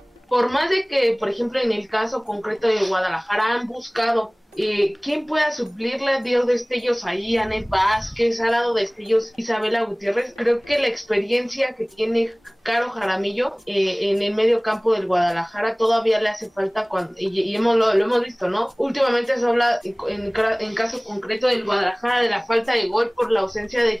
por más de que, por ejemplo, en el caso concreto de Guadalajara han buscado eh, ¿Quién pueda suplirle? Dio destellos ahí, Anet Vázquez, ha dado destellos Isabela Gutiérrez. Creo que la experiencia que tiene Caro Jaramillo eh, en el medio campo del Guadalajara todavía le hace falta cuando, y, hemos, lo, hemos visto, ¿no? Últimamente se habla en, caso concreto del Guadalajara de la falta de gol por la ausencia de,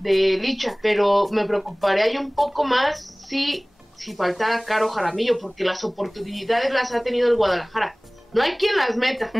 de Licha, pero me preocuparía un poco más si, si faltara Caro Jaramillo, porque las oportunidades las ha tenido el Guadalajara. No hay quien las meta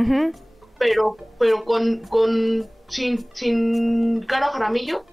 pero, pero con, con sin, sin Caro Jaramillo,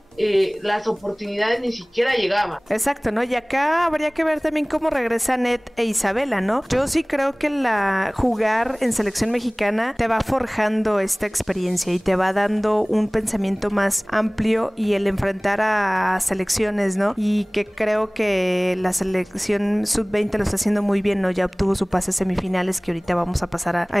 eh, las oportunidades ni siquiera llegaban. Exacto, ¿no? Y acá habría que ver también cómo regresa Ned e Isabela, ¿no? Yo sí creo que la jugar en selección mexicana te va forjando esta experiencia y te va dando un pensamiento más amplio y el enfrentar a selecciones, ¿no? Y que creo que la selección sub-20 lo está haciendo muy bien, ¿no? Ya obtuvo su pase semifinales que ahorita vamos a pasar a,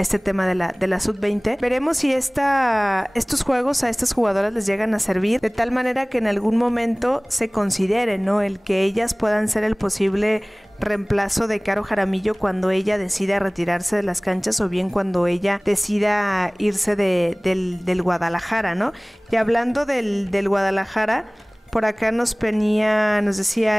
este tema de la, de la sub-20. Veremos si esta, estos juegos a estas jugadoras les llegan a servir de tal manera que en algún momento se considere, ¿no? El que ellas puedan ser el posible reemplazo de Caro Jaramillo cuando ella decida retirarse de las canchas o bien cuando ella decida irse de, del, Guadalajara, ¿no? Y hablando del Guadalajara, por acá nos venía, nos decía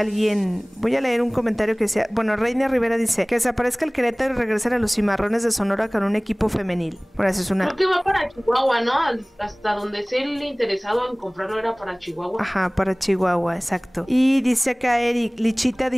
alguien, voy a leer un comentario que decía, bueno, Reina Rivera dice, que desaparezca el Querétaro y regresen a los cimarrones de Sonora con un equipo femenil. Bueno, eso es una... Creo que va para Chihuahua, ¿no? Hasta donde sea el interesado en comprarlo era para Chihuahua. Ajá, para Chihuahua, exacto. Y dice acá Eric, Lichita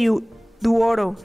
Duoro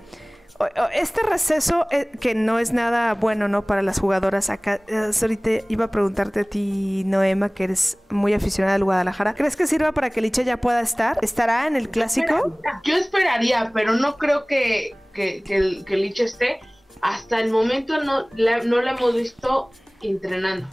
este receso eh, que no es nada bueno, ¿no? Para las jugadoras acá. Ahorita iba a preguntarte a ti, Noema, que eres muy aficionada al Guadalajara. ¿Crees que sirva para que Licha ya pueda estar? ¿Estará en el clásico? Yo esperaría, pero no creo que, que, que, Licha esté. Hasta el momento no, no la hemos visto entrenando.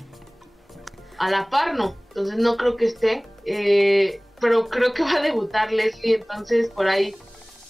A la par no. Entonces no creo que esté. Eh, pero creo que va a debutar Leslie, entonces por ahí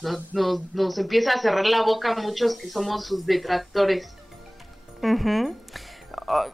nos, nos, empieza a cerrar la boca a muchos que somos sus detractores.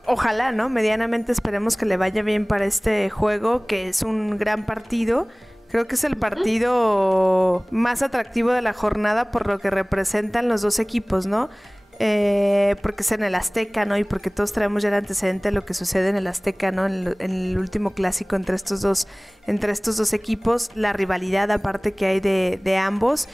ojalá, ¿no? Medianamente esperemos que le vaya bien para este juego, que es un gran partido. Creo que es el partido más atractivo de la jornada por lo que representan los dos equipos, ¿no? Eh, porque es en el Azteca, ¿no? Y porque todos traemos ya el antecedente de lo que sucede en el Azteca, ¿no? En el, último clásico entre estos dos, entre estos dos equipos, la rivalidad aparte que hay de, ambos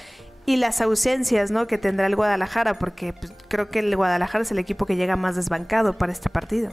y las ausencias, ¿no? Que tendrá el Guadalajara, porque pues, creo que el Guadalajara es el equipo que llega más desbancado para este partido.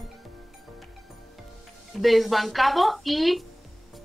Desbancado y,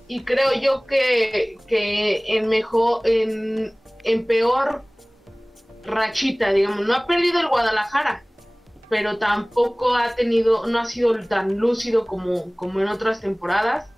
y creo yo que, que en mejor, en, en peor rachita, digamos, no ha perdido el Guadalajara, pero tampoco ha tenido, no ha sido tan lúcido como, como en otras temporadas.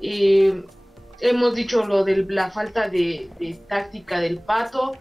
hemos dicho lo de la falta de, táctica del pato,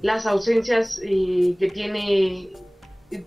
las ausencias eh, que tiene eh,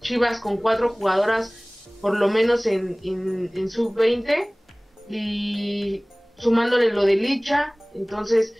Chivas con cuatro jugadoras, por lo menos en, en sub-20, y sumándole lo de Licha, entonces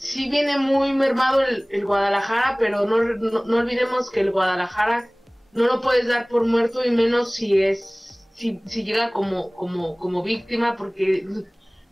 sí viene muy mermado el, Guadalajara, pero no, no, olvidemos que el Guadalajara no lo puedes dar por muerto y menos si es si, si llega como, como, como víctima, porque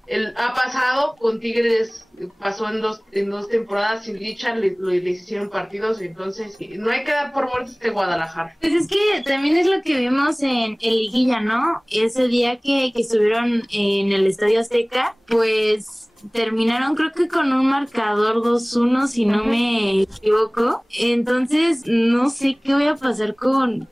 el, ha pasado con Tigres, pasó en dos, en dos temporadas sin dicha, le, le, hicieron partidos, entonces no hay que dar por muerto este Guadalajara. Pues es que también es lo que vimos en, el Liguilla, ¿no? Ese día que, que estuvieron en el Estadio Azteca, pues terminaron creo que con un marcador 2-1 si no me equivoco. Entonces no sé qué voy a pasar con,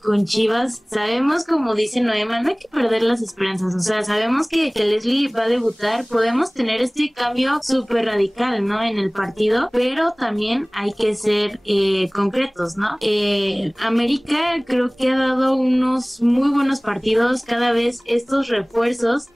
con Chivas. Sabemos, como dice Noema, no hay que perder las esperanzas. O sea, sabemos que, Leslie va a debutar. Podemos tener este cambio súper radical, ¿no? En el partido, pero también hay que ser eh, concretos, ¿no? Eh, América creo que ha dado unos muy buenos partidos. Cada vez estos refuerzos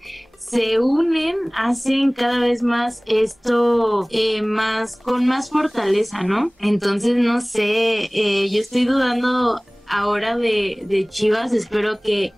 se unen, hacen cada vez más esto eh, más con más fortaleza, ¿no? Entonces no sé, eh, yo estoy dudando ahora de, de Chivas, espero que,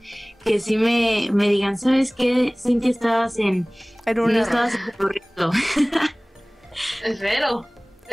que sí me, me digan, ¿sabes qué? Cintia estabas en... En un no estabas en correcto.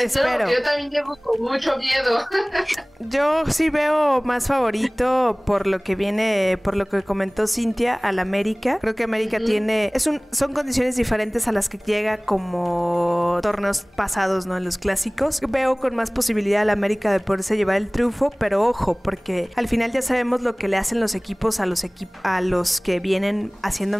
Espero. Yo también llevo con mucho miedo. Yo sí veo más favorito por lo que viene, por lo que comentó Cintia, al América. Creo que América tiene, es un, son condiciones diferentes a las que llega como torneos pasados, ¿no? En los clásicos. Veo con más posibilidad al América de poderse llevar el triunfo, pero ojo, porque al final ya sabemos lo que le hacen los equipos a los equipos a los que vienen haciendo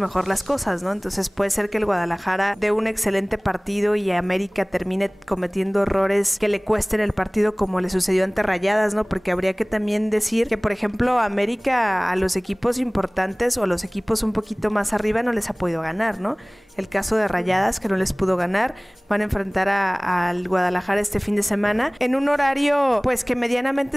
mejor las cosas, ¿no? Entonces puede ser que el Guadalajara dé un excelente partido y América termine cometiendo errores que le cuesten el partido como le sucedió ante Rayadas, ¿no? Porque habría que también decir que, por ejemplo, América a los equipos importantes o a los equipos un poquito más arriba no les ha podido ganar, ¿no? El caso de Rayadas que no les pudo ganar, van a enfrentar al Guadalajara este fin de semana en un horario pues que medianamente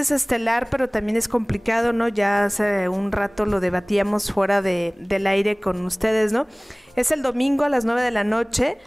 es estelar, pero también es complicado, ¿no? Ya hace un rato lo debatíamos fuera de, del aire con ustedes, ¿no? Es el domingo a las 9 de la noche.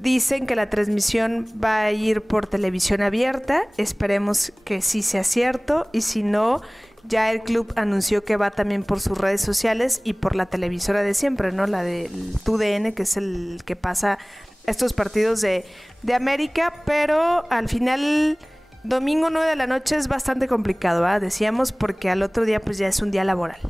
Dicen que la transmisión va a ir por televisión abierta. Esperemos que sí sea cierto. Y si no, ya el club anunció que va también por sus redes sociales y por la televisora de siempre, ¿no? La del TUDN, que es el que pasa estos partidos de, de América. Pero al final, domingo 9 de la noche es bastante complicado, ¿ah? Decíamos, porque al otro día pues ya es un día laboral.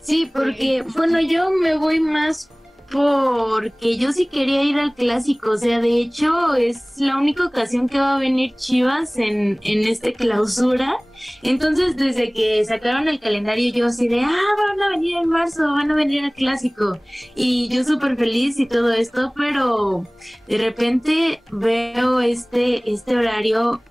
Sí, porque, bueno, yo me voy más porque yo sí quería ir al clásico, o sea, de hecho es la única ocasión que va a venir Chivas en, en este clausura. Entonces, desde que sacaron el calendario, yo así de, ah, van a venir en marzo, van a venir al clásico. Y yo súper feliz y todo esto, pero de repente veo este, este horario,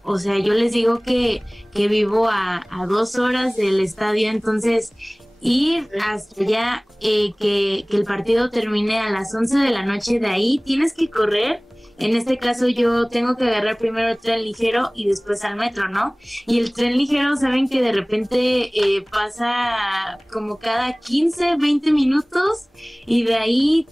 o sea, yo les digo que, que vivo a, a dos horas del estadio, entonces ir hasta allá, eh, que, que, el partido termine a las 11 de la noche, de ahí tienes que correr. En este caso yo tengo que agarrar primero el tren ligero y después al metro, ¿no? Y el tren ligero, saben que de repente eh, pasa como cada 15, 20 minutos y de ahí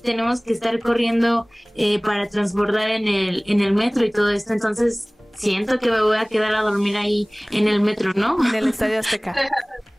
tenemos que estar corriendo eh, para transbordar en el, en el metro y todo esto. Entonces siento que me voy a quedar a dormir ahí en el metro, ¿no? En el Estadio Azteca.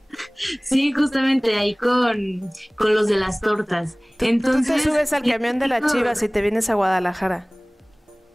Sí, justamente ahí con, con los de las tortas. Entonces, Tú te subes al camión de la Chivas y te vienes a Guadalajara.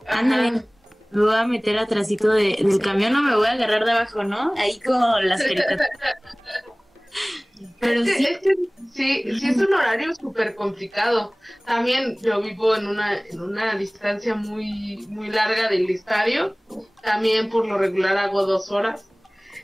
Ándale, me voy a meter atrásito de, del camión, no me voy a agarrar de abajo, ¿no? Ahí con las caricaturas. Pero sí. Sí, sí es un horario súper complicado. También yo vivo en una, en una distancia muy, muy larga del estadio. También por lo regular hago dos horas.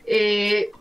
Eh,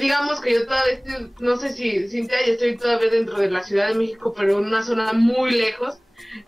digamos que yo todavía estoy, no sé si Cintia, ya estoy todavía dentro de la Ciudad de México, pero en una zona muy lejos.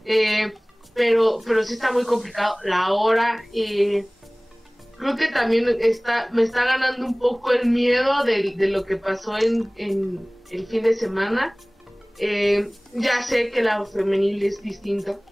Eh, pero, pero sí está muy complicado la hora. Eh, creo que también está, me está ganando un poco el miedo de, lo que pasó en, en, el fin de semana. ya sé que la femenil es distinto,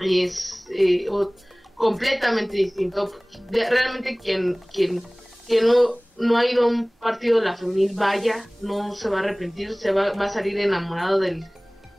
es completamente distinto. realmente quien, quien, quien no no ha ido a un partido de la femenil, vaya, no se va a arrepentir, se va, va a salir enamorado del,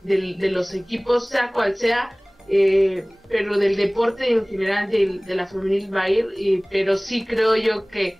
de los equipos, sea cual sea, eh, pero del deporte en general de la femenil va a ir, pero sí creo yo que,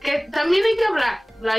que también hay que hablar, la,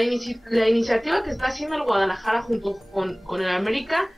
la iniciativa que está haciendo el Guadalajara junto con, con el América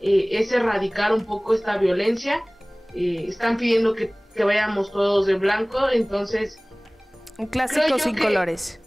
eh, es erradicar un poco esta violencia, eh, están pidiendo que, que, vayamos todos de blanco, entonces... Un clásico sin colores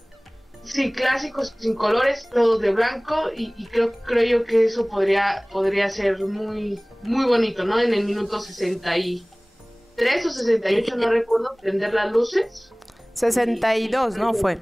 Sí, clásicos sin colores, todos de blanco y, creo creo yo que eso podría podría ser muy muy bonito, ¿no? En el minuto 63 o 68, no recuerdo, prender las luces. 62, ¿no? Fue.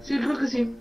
Sí, creo que sí.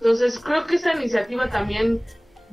Entonces, creo que esta iniciativa también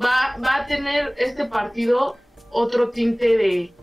va, va a tener este partido otro tinte de,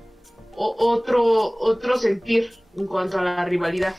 otro, otro sentir en cuanto a la rivalidad.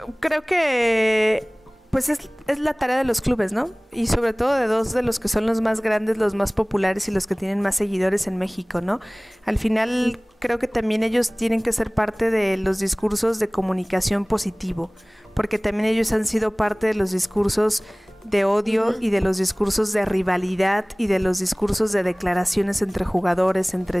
Creo que pues es, es, la tarea de los clubes, ¿no? Y sobre todo de dos de los que son los más grandes, los más populares y los que tienen más seguidores en México, ¿no? Al final creo que también ellos tienen que ser parte de los discursos de comunicación positivo, porque también ellos han sido parte de los discursos de odio y de los discursos de rivalidad y de los discursos de declaraciones entre jugadores, entre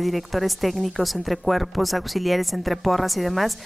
directores técnicos, entre cuerpos auxiliares, entre porras y demás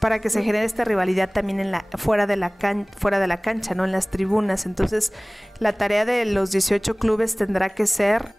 para que se genere esta rivalidad también en la fuera de la fuera de la cancha, no en las tribunas. Entonces, la tarea de los 18 clubes tendrá que ser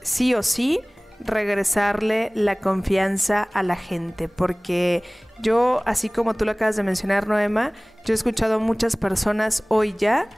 sí o sí regresarle la confianza a la gente, porque yo, así como tú lo acabas de mencionar, Noema, yo he escuchado a muchas personas hoy ya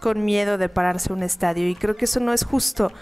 con miedo de pararse un estadio. Y creo que eso no es justo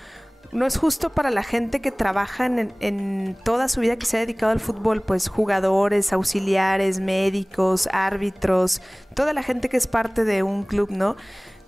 no es justo para la gente que trabaja en, toda su vida que se ha dedicado al fútbol, pues jugadores, auxiliares, médicos, árbitros, toda la gente que es parte de un club, ¿no?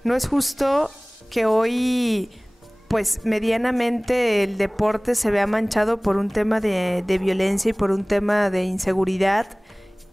No es justo que hoy, pues medianamente el deporte se vea manchado por un tema de, violencia y por un tema de inseguridad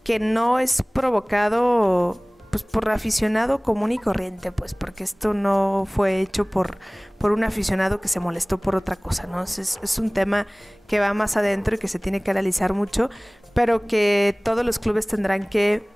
que no es provocado pues por aficionado común y corriente, pues porque esto no fue hecho por por un aficionado que se molestó por otra cosa, ¿no? Es, es, un tema que va más adentro y que se tiene que analizar mucho, pero que todos los clubes tendrán que,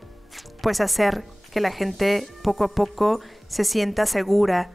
pues, hacer que la gente poco a poco se sienta segura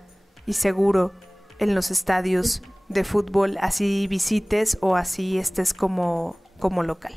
y seguro en los estadios de fútbol, así visites o así estés como, como local.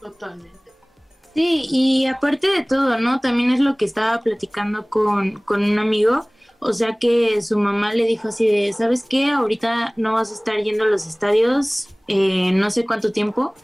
Totalmente. Sí, y aparte de todo, ¿no? También es lo que estaba platicando con, con un amigo o sea que su mamá le dijo así de, ¿sabes qué? Ahorita no vas a estar yendo a los estadios eh, no sé cuánto tiempo,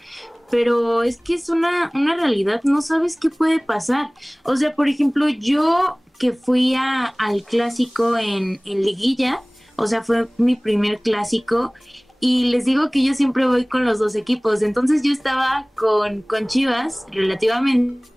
pero es que es una, una realidad, no sabes qué puede pasar. O sea, por ejemplo, yo que fui a, al clásico en, en liguilla, o sea, fue mi primer clásico y les digo que yo siempre voy con los dos equipos. Entonces yo estaba con, con Chivas relativamente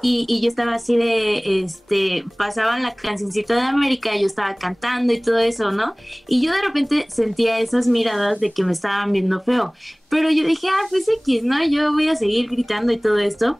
y, yo estaba así de, este, pasaban la cancioncita de América, yo estaba cantando y todo eso, ¿no? Y yo de repente sentía esas miradas de que me estaban viendo feo. Pero yo dije, ah, pues X, ¿no? Yo voy a seguir gritando y todo esto.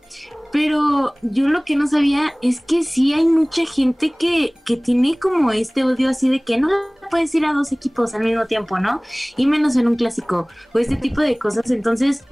Pero yo lo que no sabía es que sí hay mucha gente que, que tiene como este odio así de que no puedes ir a dos equipos al mismo tiempo, ¿no? Y menos en un clásico o este tipo de cosas. Entonces,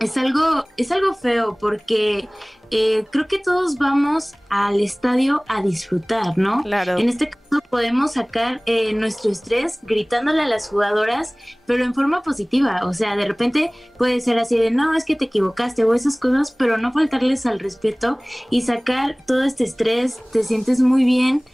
es algo, es algo feo porque eh, creo que todos vamos al estadio a disfrutar, ¿no? Claro. En este caso podemos sacar eh, nuestro estrés gritándole a las jugadoras, pero en forma positiva. O sea, de repente puede ser así de, no, es que te equivocaste o esas cosas, pero no faltarles al respeto y sacar todo este estrés, te sientes muy bien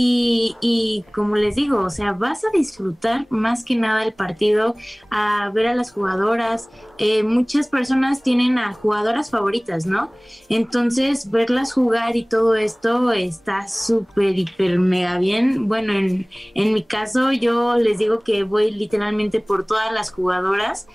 y, y, como les digo, o sea, vas a disfrutar más que nada el partido, a ver a las jugadoras. Eh, muchas personas tienen a jugadoras favoritas, ¿no? Entonces, verlas jugar y todo esto está súper, hiper, mega bien. Bueno, en, en mi caso, yo les digo que voy literalmente por todas las jugadoras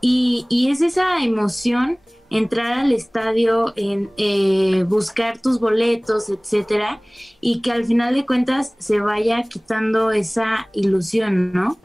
y, y es esa emoción entrar al estadio, en eh, buscar tus boletos, etcétera, y que al final de cuentas se vaya quitando esa ilusión, ¿no?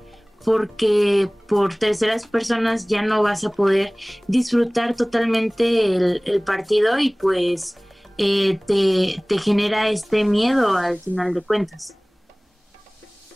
Porque por terceras personas ya no vas a poder disfrutar totalmente el, partido y pues eh, te, te genera este miedo al final de cuentas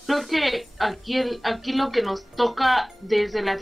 creo que aquí, aquí lo que nos toca desde la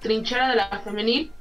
trinchera de la femenil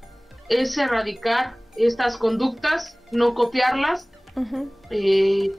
es erradicar estas conductas, no copiarlas, eh,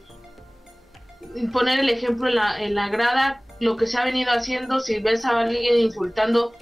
poner el ejemplo en la, en la grada, lo que se ha venido haciendo, si ves a alguien insultando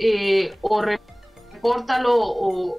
eh, o repórtalo o,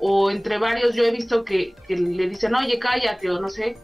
o, entre varios yo he visto que, le dicen, oye, cállate o no sé.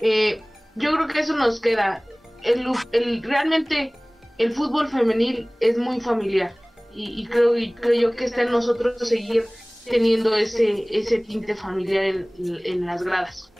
Eh, yo creo que eso nos queda. El, el, realmente el fútbol femenil es muy familiar y, creo, y creo yo que está en nosotros seguir teniendo ese, ese tinte familiar en, las gradas.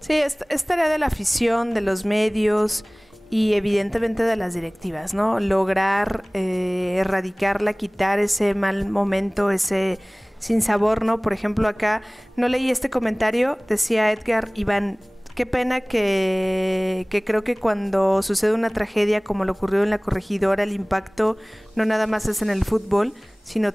Sí, es, tarea de la afición, de los medios y evidentemente de las directivas, ¿no? Lograr eh, erradicarla, quitar ese mal momento, ese sin sabor, ¿no? Por ejemplo, acá no leí este comentario, decía Edgar Iván, qué pena que, creo que cuando sucede una tragedia como lo ocurrió en la corregidora, el impacto no nada más es en el fútbol, sino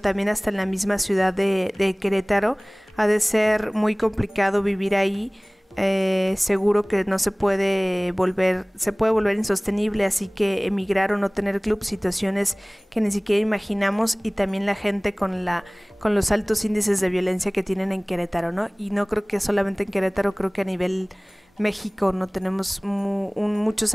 también hasta en la misma ciudad de, de Querétaro. Ha de ser muy complicado vivir ahí eh, seguro que no se puede volver, se puede volver insostenible, así que emigrar o no tener club, situaciones que ni siquiera imaginamos y también la gente con la con los altos índices de violencia que tienen en Querétaro, ¿no? Y no creo que solamente en Querétaro, creo que a nivel México no tenemos muchos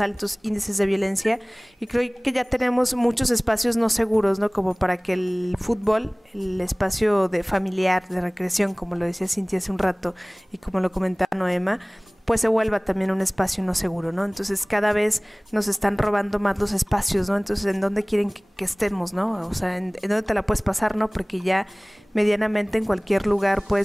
altos índices de violencia y creo que ya tenemos muchos espacios no seguros, ¿no? Como para que el fútbol, el espacio de familiar, de recreación, como lo decía Cintia hace un rato y como lo comentaba Noema, pues se vuelva también un espacio no seguro, ¿no? Entonces cada vez nos están robando más los espacios, ¿no? Entonces, ¿en dónde quieren que, estemos, ¿no? O sea, ¿en, ¿en, dónde te la puedes pasar, ¿no? Porque ya medianamente en cualquier lugar puede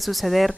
suceder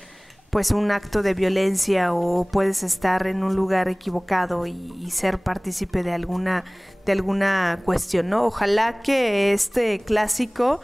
pues un acto de violencia o puedes estar en un lugar equivocado y, ser partícipe de alguna de alguna cuestión, ¿no? Ojalá que este clásico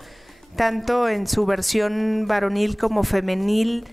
tanto en su versión varonil como femenil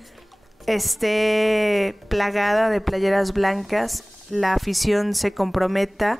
esté plagada de playeras blancas, la afición se comprometa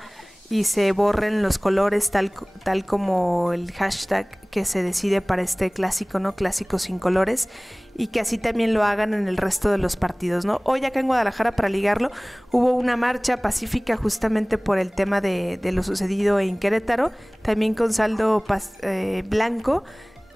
y se borren los colores tal, tal como el hashtag que se decide para este clásico, ¿no? Clásico sin colores y que así también lo hagan en el resto de los partidos, ¿no? Hoy acá en Guadalajara, para ligarlo, hubo una marcha pacífica justamente por el tema de, lo sucedido en Querétaro, también con saldo eh, blanco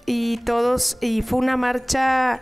y todos, y fue una marcha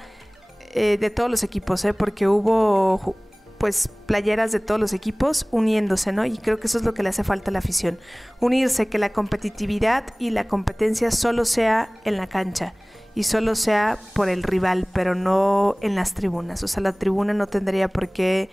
eh, de todos los equipos, ¿eh? Porque hubo pues playeras de todos los equipos uniéndose, ¿no? Y creo que eso es lo que le hace falta a la afición. Unirse, que la competitividad y la competencia solo sea en la cancha y solo sea por el rival, pero no en las tribunas. O sea, la tribuna no tendría por qué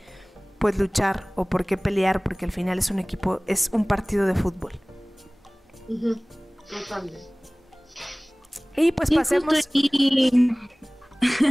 pues luchar o por qué pelear, porque al final es un equipo, es un partido de fútbol. Y pues pasemos.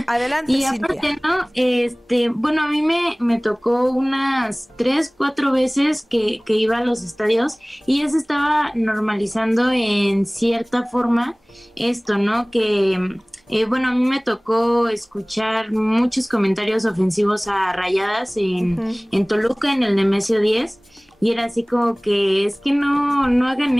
Adelante, y aparte, ¿no? Este, bueno, a mí me, me tocó unas tres, cuatro veces que, que iba a los estadios y ya se estaba normalizando en cierta forma esto, ¿no? Que, eh, bueno, a mí me tocó escuchar muchos comentarios ofensivos a Rayadas en, en Toluca, en el Nemesio 10, y era así como que es que no, no hagan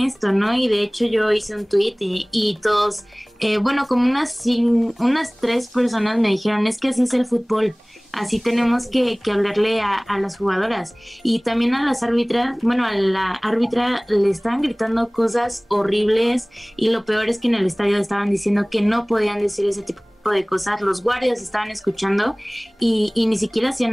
esto, ¿no? Y de hecho yo hice un tweet y, todos, eh, bueno, como unas, unas tres personas me dijeron, es que así es el fútbol así tenemos que, hablarle a, las jugadoras y también a las árbitras, bueno, a la árbitra le estaban gritando cosas horribles y lo peor es que en el estadio estaban diciendo que no podían decir ese tipo de cosas, los guardias estaban escuchando y, ni siquiera hacían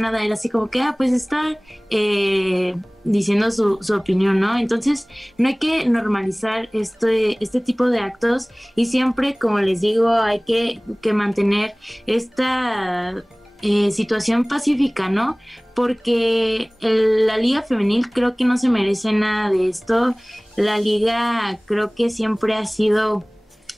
nada, era así como que, ah, pues está eh, diciendo su, su, opinión, ¿no? Entonces, no hay que normalizar este, este tipo de actos y siempre, como les digo, hay que, que mantener esta eh, situación pacífica, ¿no? Porque la liga femenil creo que no se merece nada de esto. La liga creo que siempre ha sido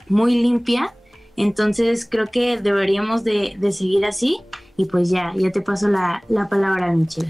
muy limpia. Entonces creo que deberíamos de, seguir así. Y pues ya, ya te paso la, la palabra, Michelle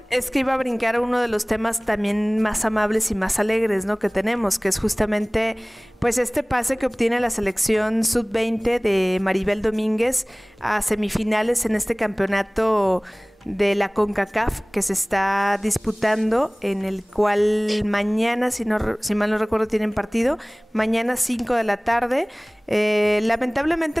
es que iba a brincar uno de los temas también más amables y más alegres, ¿no? Que tenemos, que es justamente, pues este pase que obtiene la selección sub-20 de Maribel Domínguez a semifinales en este campeonato de la CONCACAF que se está disputando, en el cual mañana, si, no, si mal no recuerdo, tienen partido, mañana 5 de la tarde. Eh, lamentablemente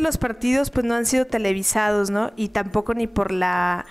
los partidos pues no han sido televisados, ¿no? Y tampoco ni por la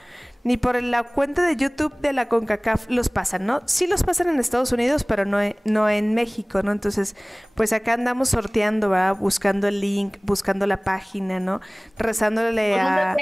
ni por la cuenta de YouTube de la CONCACAF los pasan, ¿no? Sí los pasan en Estados Unidos, pero no, no en México, ¿no? Entonces, pues acá andamos sorteando, ¿verdad? Buscando el link, buscando la página, ¿no? Rezándole a...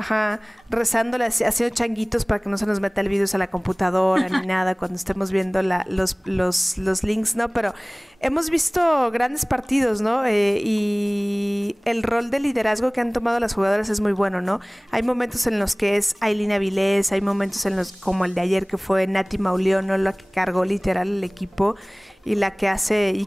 Ajá, rezándole, haciendo changuitos para que no se nos meta el virus a la computadora ni nada cuando estemos viendo la, los, los, los, links, ¿no? Pero hemos visto grandes partidos, ¿no? Eh, y el rol de liderazgo que han tomado las jugadoras es muy bueno, ¿no? Hay momentos en los que es Aileen Avilés, hay momentos en los como el de ayer que fue Nati Mauleón, ¿no? La que cargó literal el equipo y la que hace y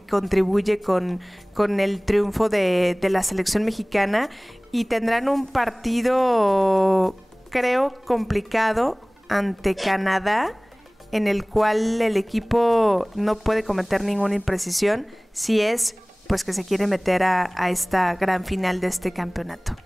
contribuye con, con el triunfo de, de la selección mexicana y tendrán un partido, creo, complicado ante Canadá, en el cual el equipo no puede cometer ninguna imprecisión si es pues que se quiere meter a, esta gran final de este campeonato.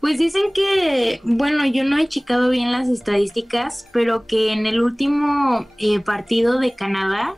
Pues dicen que, bueno, yo no he checado bien las estadísticas, pero que en el último eh, partido de Canadá,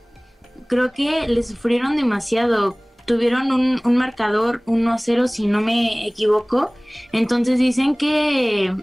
creo que le sufrieron demasiado tuvieron un, un marcador 1-0 si no me equivoco. Entonces dicen que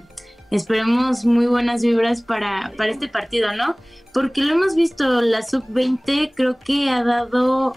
esperemos muy buenas vibras para, para este partido, ¿no? Porque lo hemos visto, la sub-20 creo que ha dado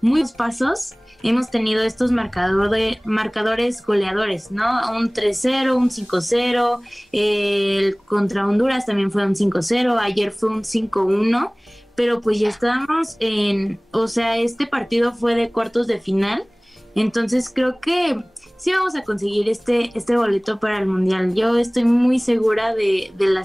muchos pasos. Hemos tenido estos marcadores, marcadores goleadores, ¿no? Un 3-0, un 5-0, el contra Honduras también fue un 5-0, ayer fue un 5-1, pero pues ya estamos en, o sea, este partido fue de cuartos de final, entonces creo que sí vamos a conseguir este, este boleto para el Mundial. Yo estoy muy segura de, la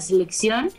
selección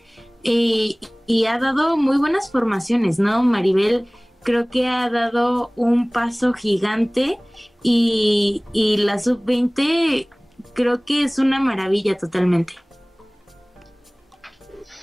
y, ha dado muy buenas formaciones, ¿no? Maribel creo que ha dado un paso gigante y, y la sub-20 creo que es una maravilla totalmente.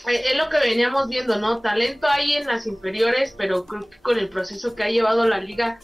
Eh, es lo que veníamos viendo, ¿no? Talento hay en las inferiores, pero creo que con el proceso que ha llevado la liga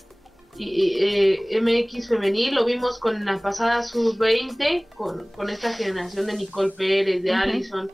y, eh, MX femenil, lo vimos con la pasada sub-20, con, con, esta generación de Nicole Pérez, de Allison.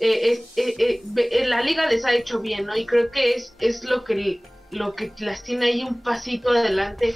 Eh, eh, la liga les ha hecho bien, ¿no? Y creo que es, es lo que lo que las tiene ahí un pasito adelante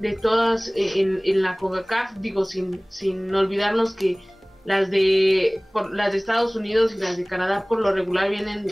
de todas en, en la CONCACAF, digo, sin, sin olvidarnos que las de por, las de Estados Unidos y las de Canadá por lo regular vienen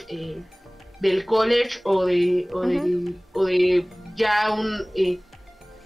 del college o de, o, de, o de ya un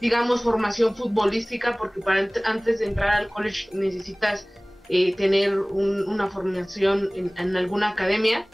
digamos, formación futbolística, porque para antes de entrar al college necesitas eh, tener una formación en, alguna academia.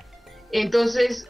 Entonces,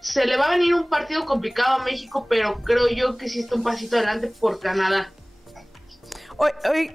se le va a venir un partido complicado a México, pero creo yo que sí está un pasito adelante por Canadá.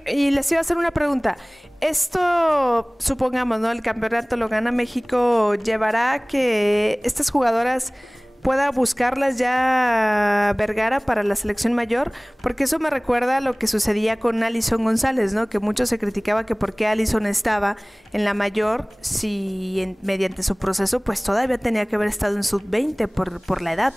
y les iba a hacer una pregunta. Esto, supongamos, ¿no? El campeonato lo gana México, ¿llevará a que estas jugadoras pueda buscarlas ya Vergara para la selección mayor, porque eso me recuerda a lo que sucedía con Alison González, ¿no? Que mucho se criticaba que por qué Alison estaba en la mayor si mediante su proceso pues todavía tenía que haber estado en sub-20 por, por la edad,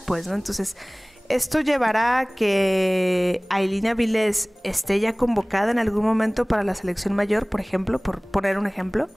pues, ¿no? Entonces, ¿esto llevará a que Ailina Vilés esté ya convocada en algún momento para la selección mayor, por ejemplo, por poner un ejemplo?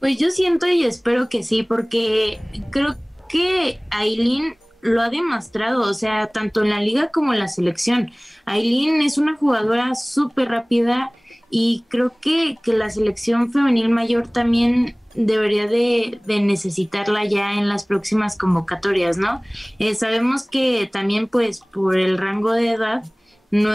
Pues yo siento y espero que sí, porque creo que Aileen lo ha demostrado, o sea, tanto en la liga como en la selección. Aileen es una jugadora súper rápida y creo que, que, la selección femenil mayor también debería de, necesitarla ya en las próximas convocatorias, ¿no? Eh, sabemos que también pues por el rango de edad no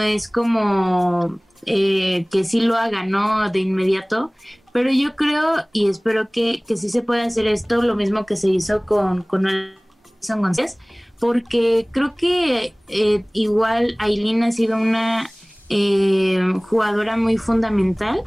es como eh, que sí lo haga, ¿no? De inmediato, pero yo creo y espero que, que sí se pueda hacer esto, lo mismo que se hizo con, con Alison González, porque creo que eh, igual Aileen ha sido una eh, jugadora muy fundamental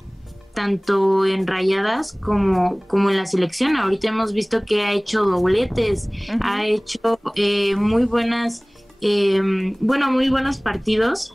tanto en rayadas como, como en la selección. Ahorita hemos visto que ha hecho dobletes, ha hecho eh, muy buenas, bueno, muy buenos partidos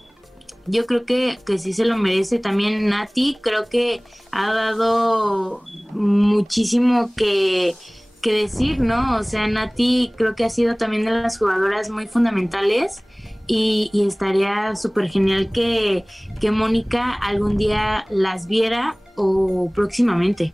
yo creo que, que sí se lo merece también Nati, creo que ha dado muchísimo que, decir, ¿no? O sea, Nati creo que ha sido también de las jugadoras muy fundamentales y, estaría súper genial que, que Mónica algún día las viera o próximamente.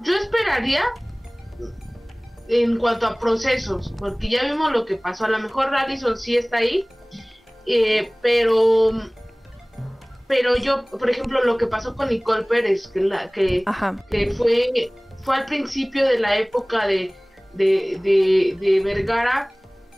Yo esperaría en cuanto a procesos, porque ya vimos lo que pasó. A lo mejor Radisson sí está ahí, eh, pero pero yo, por ejemplo, lo que pasó con Nicole Pérez, que, la, que, que fue, fue al principio de la época de, de, Vergara,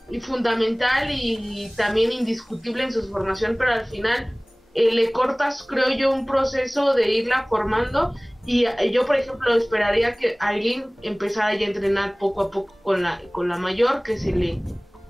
y fundamental y, también indiscutible en su formación, pero al final eh, le cortas, creo yo, un proceso de irla formando. Y eh, yo, por ejemplo, esperaría que alguien empezara ya a entrenar poco a poco con la, con la mayor, que se le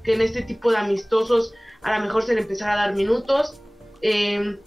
que en este tipo de amistosos a lo mejor se le empezara a dar minutos, em,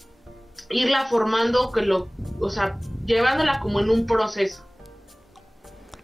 irla formando, que lo, o sea, llevándola como en un proceso.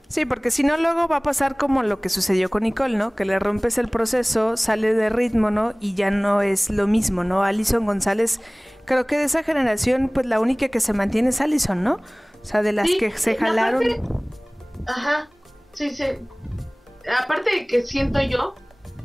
Sí, porque si no luego va a pasar como lo que sucedió con Nicole, ¿no? Que le rompes el proceso, sale de ritmo, ¿no? Y ya no es lo mismo, ¿no? Alison González, creo que de esa generación, pues la única que se mantiene es Alison, ¿no? O sea, de las que se jalaron. ajá, sí, sí. Aparte de que siento yo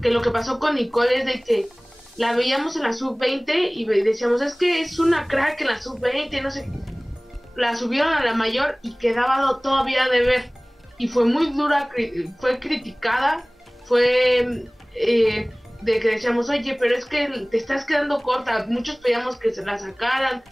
que lo que pasó con Nicole es de que la veíamos en la sub-20 y decíamos, es que es una crack en la sub-20, no sé. La subieron a la mayor y quedaba todavía de ver. Y fue muy dura, fue criticada, fue... Eh, de que decíamos, oye, pero es que te estás quedando corta, muchos pedíamos que se la sacaran.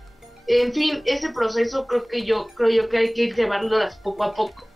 En fin, ese proceso creo que yo creo yo que hay que llevarlo poco a poco.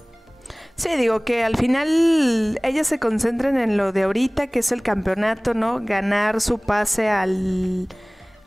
Sí, digo que al final ellas se concentren en lo de ahorita, que es el campeonato, ¿no? Ganar su pase al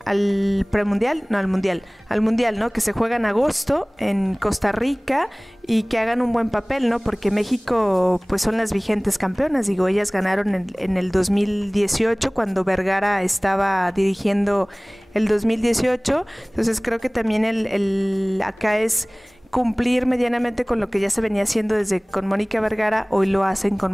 al premundial, no al mundial, al mundial, ¿no? Que se juega en agosto en Costa Rica y que hagan un buen papel, ¿no? Porque México, pues son las vigentes campeonas, digo, ellas ganaron en, en el 2018 cuando Vergara estaba dirigiendo el 2018, entonces creo que también el, el acá es cumplir medianamente con lo que ya se venía haciendo desde con Mónica Vergara, hoy lo hacen con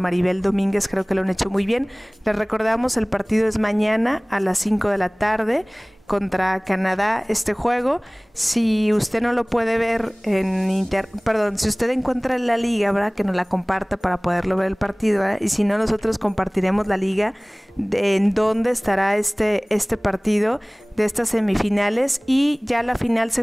Maribel Domínguez, creo que lo han hecho muy bien. Les recordamos, el partido es mañana a las 5 de la tarde contra Canadá este juego. Si usted no lo puede ver en inter, perdón, si usted encuentra la liga, ¿verdad? Que nos la comparta para poderlo ver el partido, Y si no, nosotros compartiremos la liga de en dónde estará este, este partido de estas semifinales y ya la final se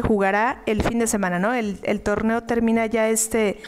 jugará el fin de semana, ¿no? El, el torneo termina ya este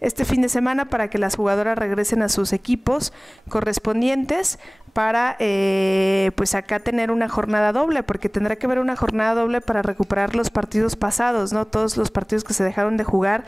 este fin de semana para que las jugadoras regresen a sus equipos correspondientes para eh, pues acá tener una jornada doble, porque tendrá que haber una jornada doble para recuperar los partidos pasados, ¿no? Todos los partidos que se dejaron de jugar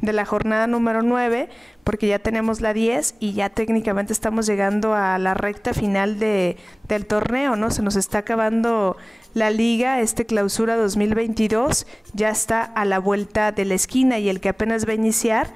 de la jornada número 9, porque ya tenemos la 10 y ya técnicamente estamos llegando a la recta final de, del torneo, ¿no? Se nos está acabando la liga, este clausura 2022 ya está a la vuelta de la esquina y el que apenas va a iniciar,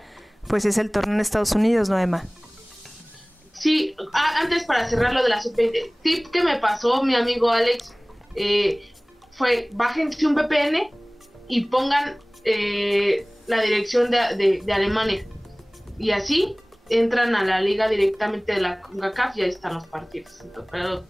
pues es el torneo en Estados Unidos, ¿no, Emma? Sí, antes para cerrar lo de la sub-20, tip que me pasó mi amigo Alex eh, fue bájense un VPN y pongan eh, la dirección de, Alemania. Y así entran a la liga directamente de la CONCACAF y ahí están los partidos. pero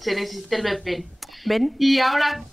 se necesita el VPN. ¿Ven? Y ahora,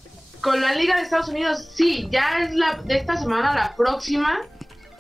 con la liga de Estados Unidos, sí, ya es la de esta semana, la próxima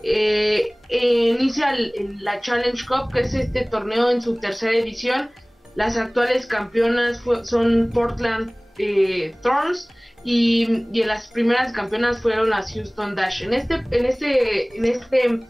eh, inicia la Challenge Cup, que es este torneo en su tercera edición. Las actuales campeonas son Portland eh, Thorns y, las primeras campeonas fueron las Houston Dash. En este, en este, en este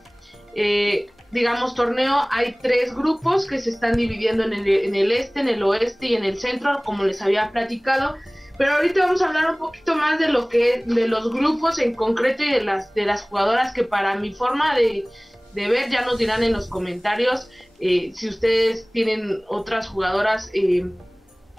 eh, digamos, torneo hay tres grupos que se están dividiendo en el, en el este, en el oeste y en el centro, como les había platicado. Pero ahorita vamos a hablar un poquito más de lo que de los grupos en concreto y de las de las jugadoras que para mi forma de, ver ya nos dirán en los comentarios eh, si ustedes tienen otras jugadoras eh,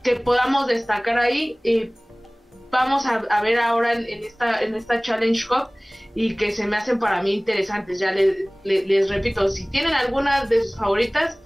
que podamos destacar ahí. Eh, vamos a, ver ahora en, esta en esta Challenge Cup y que se me hacen para mí interesantes. Ya les, les, repito, si tienen algunas de sus favoritas,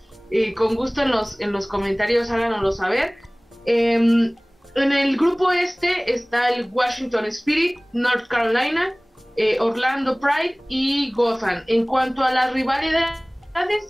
con gusto en los en los comentarios háganoslo saber. Em, en el grupo este está el Washington Spirit, North Carolina, eh, Orlando Pride y Gotham. En cuanto a las rivalidades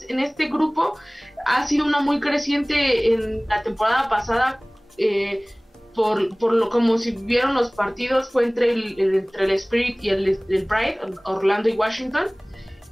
en este grupo, ha sido una muy creciente en la temporada pasada. Eh, por, por, lo como si vieron los partidos fue entre el, entre el Spirit y el, el Pride, Orlando y Washington.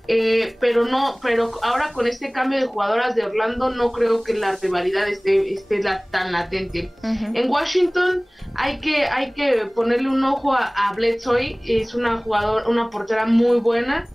Eh, pero no, pero ahora con este cambio de jugadoras de Orlando no creo que la rivalidad esté, esté tan latente. En Washington hay que, hay que ponerle un ojo a, a Bledsoe, es una jugadora, una portera muy buena.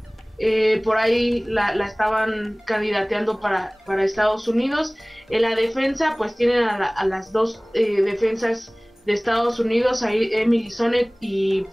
Eh, por ahí la, estaban candidateando para, para Estados Unidos. En la defensa, pues tienen a, las dos eh, defensas de Estados Unidos, ahí Emily Sonnet y,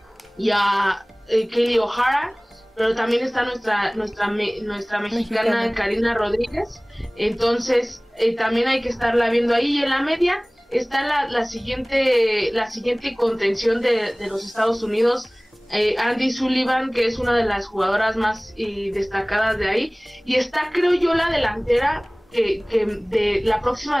y a Kelly O'Hara pero también está nuestra nuestra nuestra mexicana, Karina Rodríguez. Entonces eh, también hay que estarla viendo ahí. Y en la media está la, la siguiente la siguiente contención de, los Estados Unidos. Eh, Andy Sullivan que es una de las jugadoras más eh, destacadas de ahí. Y está creo yo la delantera de la próxima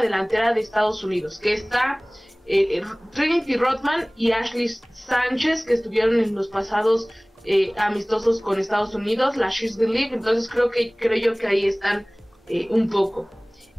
delantera de Estados Unidos que está Trinity Rothman y Ashley Sánchez que estuvieron en los pasados eh, amistosos con Estados Unidos, la She's Believe, entonces creo que creo yo que ahí están eh, un poco.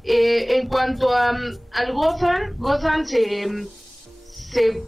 Eh, en cuanto a, al Gotham, Gotham se, se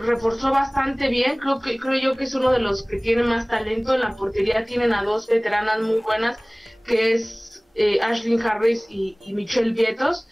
reforzó bastante bien, creo que creo yo que es uno de los que tiene más talento en la portería, tienen a dos veteranas muy buenas, que es Ashlyn Harris y, Michelle Vietos.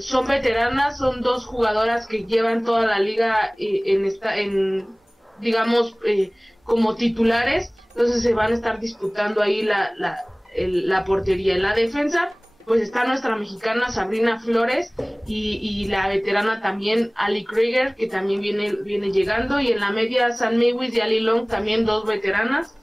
son veteranas, son dos jugadoras que llevan toda la liga en esta en digamos, eh, como titulares, entonces se van a estar disputando ahí la, la, la portería. En la defensa, pues está nuestra mexicana Sabrina Flores y, la veterana también Ali Krieger, que también viene, viene llegando, y en la media San Mewis y Ali Long, también dos veteranas,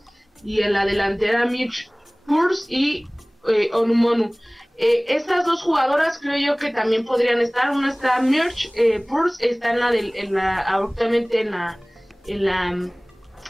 y en la delantera Mitch Purs y eh, Onumonu. Eh, estas dos jugadoras creo yo que también podrían estar. Una está Mirch eh, está en la, del, en la en la en la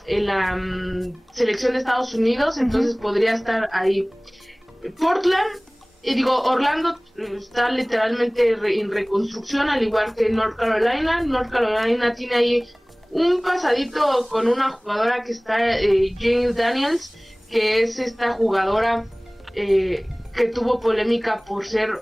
en la mm, selección de Estados Unidos, entonces podría estar ahí. Portland, y digo, Orlando está literalmente en reconstrucción, al igual que North Carolina. North Carolina tiene ahí un pasadito con una jugadora que está, eh, James Daniels, que es esta jugadora eh, que tuvo polémica por ser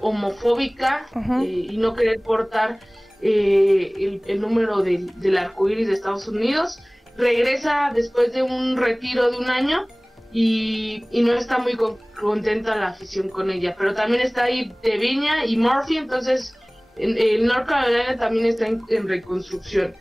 homofóbica eh, y no querer portar el, número del arco iris de Estados Unidos. Regresa después de un retiro de un año y, no está muy contenta la afición con ella. Pero también está ahí de Viña y Murphy, entonces en, North Carolina también está en reconstrucción.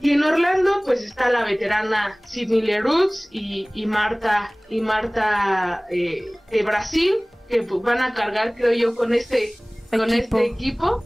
Y en Orlando, pues está la veterana Sidney Leroux y, y Marta, y Marta eh, de Brasil, que pues, van a cargar, creo yo, con este, con este equipo.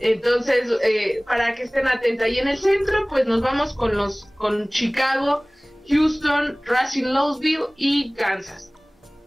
Entonces, eh, para que estén atentos. Y en el centro, pues nos vamos con los, con Chicago, Houston, Racing Louisville y Kansas.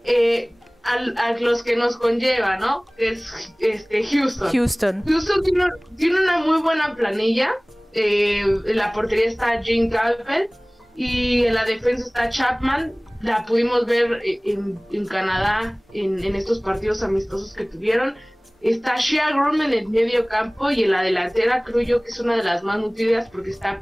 Eh, a, los que nos conlleva, ¿no? Es este Houston. Houston. Houston tiene, tiene una muy buena planilla eh, en la portería está Jean Calvert y en la defensa está Chapman. La pudimos ver eh, en, Canadá en, estos partidos amistosos que tuvieron. Está Shea Grum en el medio campo y en la delantera creo yo que es una de las más nutridas porque está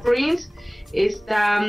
Prince, está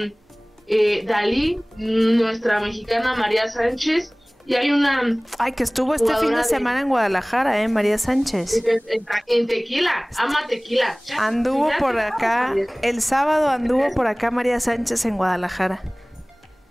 eh, Dalí, nuestra mexicana María Sánchez y hay una... Ay, que estuvo este fin de semana en Guadalajara, ¿eh? María Sánchez. En, tequila, ama tequila. Anduvo por acá, el sábado anduvo por acá María Sánchez en Guadalajara.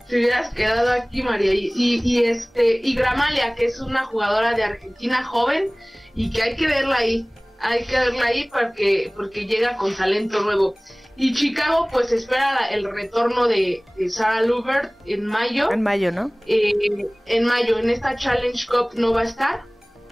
Si hubieras quedado aquí, María. Y, y, este, y Gramalia, que es una jugadora de Argentina joven y que hay que verla ahí. Hay que verla ahí porque, porque llega con talento nuevo. Y Chicago, pues espera el retorno de, Sarah Lubert en mayo. En mayo, ¿no? Eh, en mayo, en esta Challenge Cup no va a estar,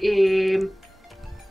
eh,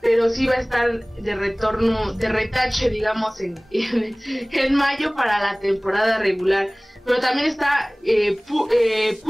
pero sí va a estar de retorno, de retache, digamos, en, en, mayo para la temporada regular. Pero también está eh, eh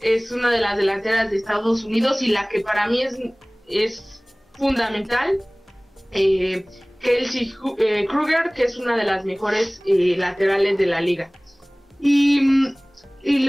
es una de las delanteras de Estados Unidos y la que para mí es, es fundamental. Eh, Kelsey eh, Kruger, que es una de las mejores eh, laterales de la liga. Y,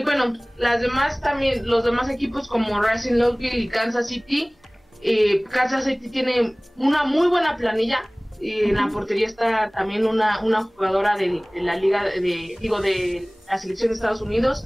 bueno, las demás también, los demás equipos como Racing Louisville y Kansas City, eh, Kansas City tiene una muy buena planilla. En la portería está también una, una jugadora de, la liga, de, digo, de la selección de Estados Unidos,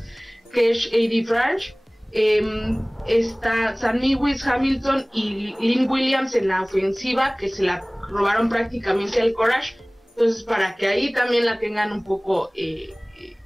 que es A.D. French. Em, está Sammy Lewis Hamilton y Lynn Williams en la ofensiva, que se la robaron prácticamente el Courage. Entonces, para que ahí también la tengan un poco, eh,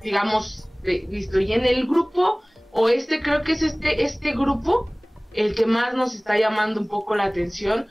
digamos, visto. Y en el grupo, o este, creo que es este, este grupo, el que más nos está llamando un poco la atención,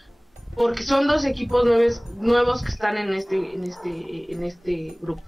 porque son dos equipos nuevos, nuevos que están en este, en este, en este grupo.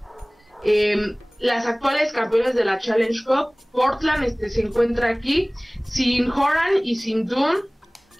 Em, las actuales campeones de la Challenge Cup, Portland este, se encuentra aquí sin Horan y sin Dune.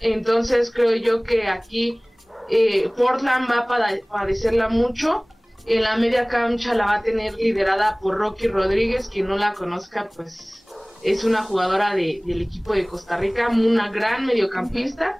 Entonces creo yo que aquí eh, Portland va a padecerla mucho. En la media cancha la va a tener liderada por Rocky Rodríguez, quien no la conozca, pues es una jugadora del equipo de Costa Rica, una gran mediocampista.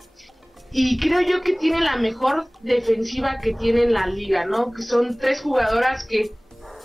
Y creo yo que tiene la mejor defensiva que tiene en la liga, ¿no? Que son tres jugadoras que,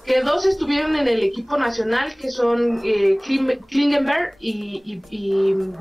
que dos estuvieron en el equipo nacional, que son eh, Klingenberg y,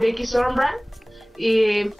Becky Sornbrand. Eh,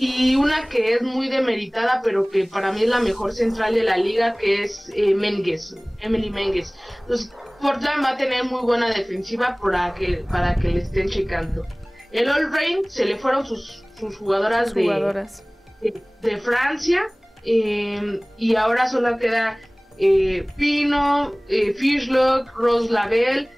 y una que es muy demeritada, pero que para mí es la mejor central de la liga, que es eh, Mengues, Emily Mengues. Entonces, Portland va a tener muy buena defensiva para que, para que le estén checando. El All Rain se le fueron sus, sus jugadoras, De, de, Francia em, y ahora solo queda eh, Pino, eh, Fishlock, Rose Label,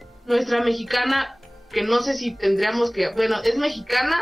nuestra mexicana, que no sé si tendríamos que, bueno, es mexicana,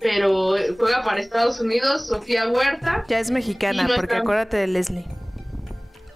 pero juega para Estados Unidos, Sofía Huerta. Ya es mexicana, porque acuérdate de Leslie.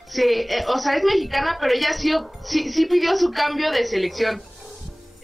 Sí, eh, o sea, es mexicana, pero ella sí, sí, pidió su cambio de selección.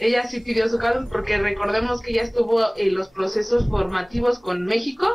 Ella sí pidió su cambio porque recordemos que ella estuvo en los procesos formativos con México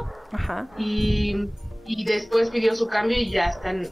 Y, después pidió su cambio y ya está en,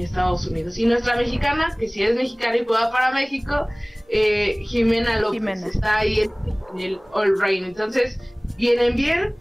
Estados Unidos. Y nuestra mexicana, que si es mexicana y juega para México, eh, Jimena López está ahí en, el All Rain. Entonces, vienen bien.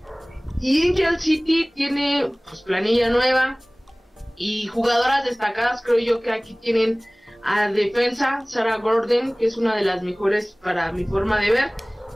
Y Angel City tiene pues, planilla nueva y jugadoras destacadas, creo yo que aquí tienen a defensa, Sarah Gordon, que es una de las mejores para mi forma de ver.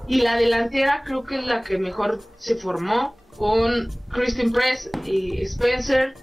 Y la delantera creo que es la que mejor se formó con Kristen Press, eh, Spencer,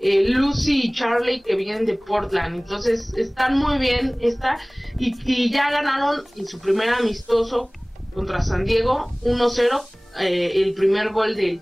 eh, Lucy y Charlie que vienen de Portland. Entonces están muy bien esta y, ya ganaron en su primer amistoso contra San Diego 1-0 eh, el primer gol de,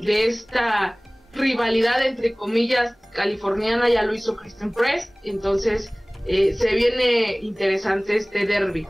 de esta rivalidad entre comillas californiana ya lo hizo Kristen Press. Entonces eh, se viene interesante este derby.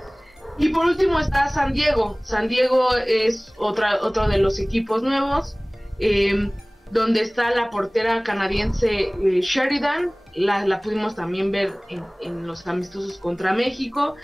Y por último está San Diego. San Diego es otra, otro de los equipos nuevos, eh, donde está la portera canadiense eh, Sheridan. La, pudimos también ver en, los amistosos contra México.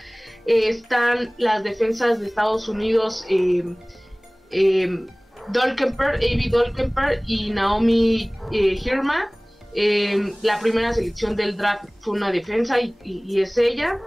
están las defensas de Estados Unidos, Dolkemper, Avi Dolkemper y Naomi Hirma. Em, la primera selección del draft fue una defensa y, es ella.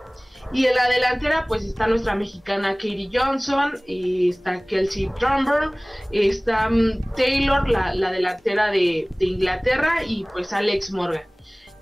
Y en la delantera pues está nuestra mexicana Katie Johnson, está Kelsey Trumber, está mm, Taylor, la, delantera de, Inglaterra y pues Alex Morgan.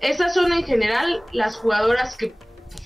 Esas son en general las jugadoras que,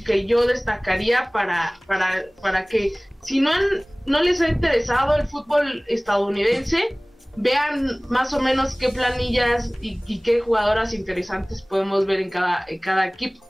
que yo destacaría para, para, para que si no, no les ha interesado el fútbol estadounidense, vean más o menos qué planillas y, qué jugadoras interesantes podemos ver en cada, en cada equipo.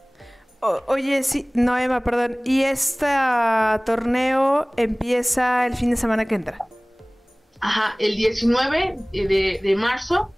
oye, sí, no, Emma, perdón. ¿Y este torneo empieza el fin de semana que entra? Ajá, el 19 de, de marzo,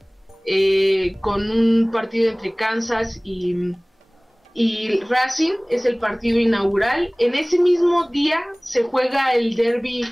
eh, con un partido entre Kansas y, y Racing, es el partido inaugural. En ese mismo día se juega el derby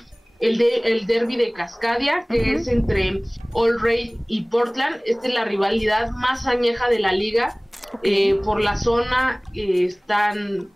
el, de, el derby de Cascadia, que es entre All Ray y Portland. Esta es la rivalidad más añeja de la liga. Eh, por la zona eh, están,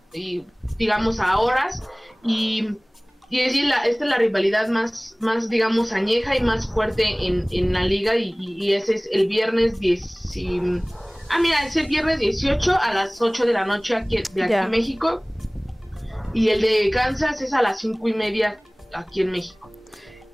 digamos, a horas. Y, y decir, la, esta es la rivalidad más, más, digamos, añeja y más fuerte en, en la liga. Y, ese es el viernes 10. ah, mira, es el viernes 18 a las 8 de la noche aquí, de aquí en México. Y el de Kansas es a las 5 y media aquí en México.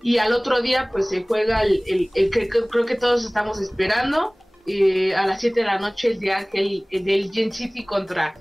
Y al otro día pues se juega el, el, que creo que todos estamos esperando, eh, a las 7 de la noche el día el, del Gen City contra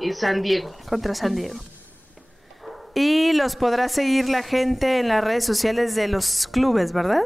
eh, San Diego. Contra San Diego. Y los podrá seguir la gente en las redes sociales de los clubes, ¿verdad?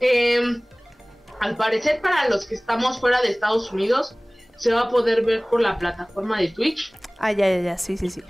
Em, al parecer para los que estamos fuera de Estados Unidos se va a poder ver por la plataforma de Twitch. Ah, ya, ya, ya, sí, sí, sí.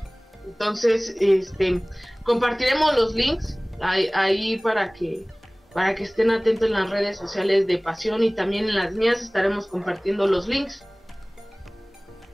Entonces, este, compartiremos los links ahí, para que para que estén atentos en las redes sociales de Pasión y también en las mías estaremos compartiendo los links.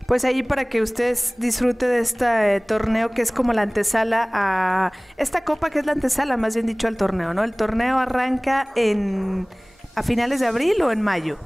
Pues ahí para que ustedes disfruten de este eh, torneo que es como la antesala a esta copa que es la antesala, más bien dicho, al torneo, ¿no? El torneo arranca en a finales de abril o en mayo.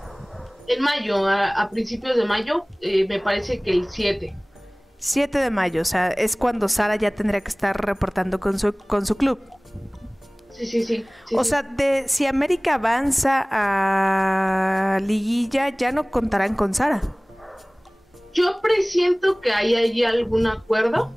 En mayo, a, principios de mayo, eh, me parece que el 7. 7 de mayo, o sea, es cuando Sara ya tendría que estar reportando con su, con su club. Sí, sí, sí. o sea, de, si América avanza a liguilla, ya no contarán con Sara. Yo presiento que hay allí algún acuerdo,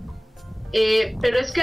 eh, pero es que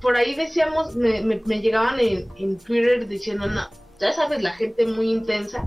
por ahí decíamos, me, llegaban en, en, Twitter diciendo, no, ya sabes, la gente muy intensa.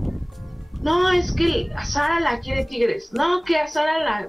No, es que a Sara la quiere Tigres. No, que a Sara la,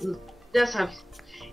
ya sabes.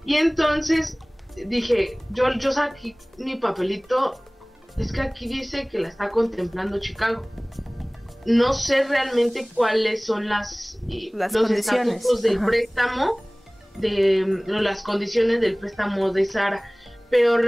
Y entonces dije, yo, yo saqué mi papelito, es que aquí dice que la está contemplando Chicago. No sé realmente cuáles son las, eh, las los estatutos del préstamo, de las condiciones del préstamo de Sara, pero,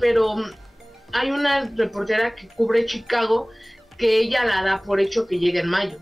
pero hay una reportera que cubre Chicago que ella la da por hecho que llegue en mayo.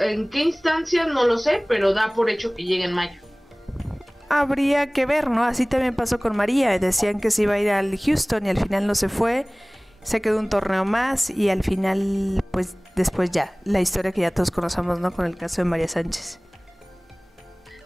¿En qué instancia? No lo sé, pero da por hecho que llegue en mayo habría que ver, ¿no? Así también pasó con María. Decían que se iba a ir al Houston y al final no se fue. Se quedó un torneo más y al final, pues después ya, la historia que ya todos conocemos, ¿no? Con el caso de María Sánchez.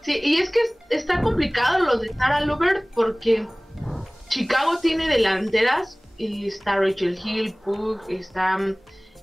Sí, y es que está complicado lo de Sara Lubert porque Chicago tiene delanteras, está Rachel Hill, Pug, está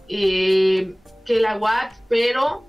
eh, Kela Watt, pero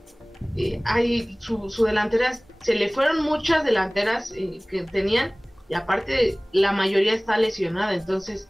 eh, hay su, su, delantera, se le fueron muchas delanteras eh, que tenían y aparte la mayoría está lesionada, entonces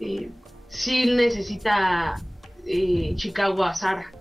eh, sí necesita Chicago a Sara.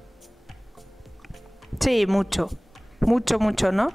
Sí, mucho, mucho, mucho, ¿no?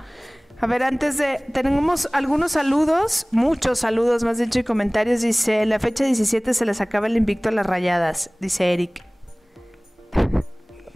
A ver, antes de. Tenemos algunos saludos, muchos saludos, más dicho, y comentarios. Dice: La fecha 17 se les acaba el invicto a las rayadas, dice Eric.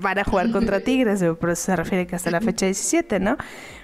Van a jugar contra Tigres, por eso se refiere que hasta la fecha 17, ¿no?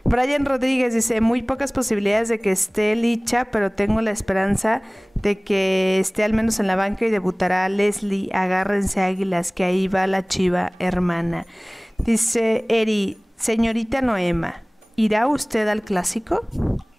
Brian Rodríguez dice: Muy pocas posibilidades de que esté Licha, pero tengo la esperanza de que esté al menos en la banca y debutará Leslie. Agárrense, águilas, que ahí va la chiva hermana. Dice Eri: Señorita Noema. ¿Irá usted al clásico?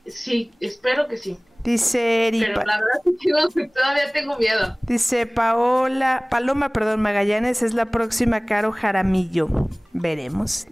Sí, espero que sí. Dice Eri. Pero la verdad es que todavía tengo miedo. Dice Paola, Paloma, perdón, Magallanes es la próxima Caro Jaramillo. Veremos.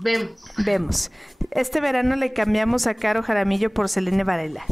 Vemos. Vemos. Este verano le cambiamos a Caro Jaramillo por Selene Varela.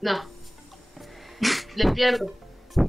No. le pierdo.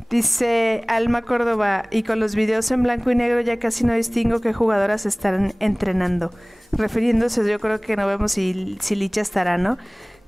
Dice Alma Córdoba, y con los videos en blanco y negro ya casi no distingo qué jugadoras están entrenando. Refiriéndose, yo creo que no vemos si, si Licha estará, ¿no?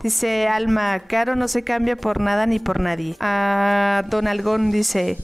Dice Alma, Caro no se cambia por nada ni por nadie. A Don Algón dice,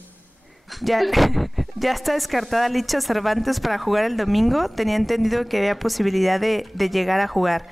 ya, ya está descartada Licha Cervantes para jugar el domingo. Tenía entendido que había posibilidad de, de llegar a jugar.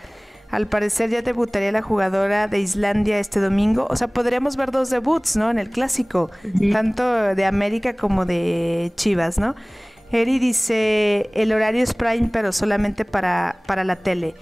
Al parecer ya debutaría la jugadora de Islandia este domingo. O sea, podríamos ver dos debuts, ¿no? En el clásico, tanto de América como de Chivas, ¿no? Eri dice, el horario es prime, pero solamente para, para la tele.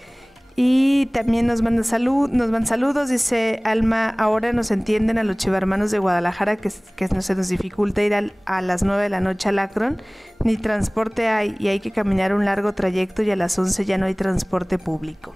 Y también nos manda salud, nos van saludos, dice Alma, ahora nos entienden a los chivarmanos de Guadalajara que, que no se nos dificulta ir a las 9 de la noche al Akron, ni transporte hay y hay que caminar un largo trayecto y a las 11 ya no hay transporte público.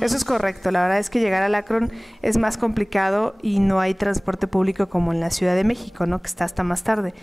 Eso es correcto, la verdad es que llegar al Akron es más complicado y no hay transporte público como en la Ciudad de México, ¿no? Que está hasta más tarde.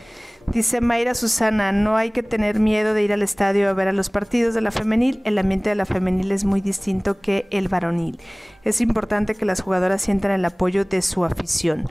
Dice Mayra Susana, no hay que tener miedo de ir al estadio a ver a los partidos de la femenil, el ambiente de la femenil es muy distinto que el varonil. Es importante que las jugadoras sientan el apoyo de su afición.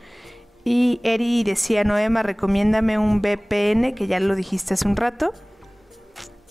Y Eri decía, Noema, recomiéndame un VPN, que ya lo dijiste hace un rato.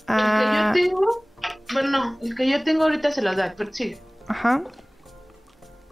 El que yo Ah, tengo, bueno, el que yo tengo ahorita se los da, pero sí. Ajá.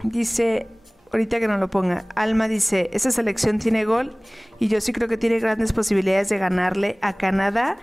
Dice, ahorita que no lo ponga, Alma dice, esa selección tiene gol y yo sí creo que tiene grandes posibilidades de ganarle a Canadá.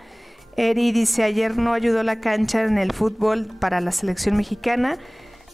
Eri dice, ayer no ayudó la cancha en el fútbol para la selección mexicana.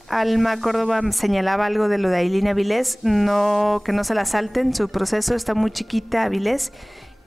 Alma Córdoba señalaba algo de lo de Ailina Vilés, no, que no se la salten, su proceso está muy chiquita Avilés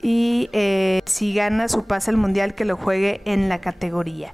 y eh, si gana su pase al mundial que lo juegue en la categoría.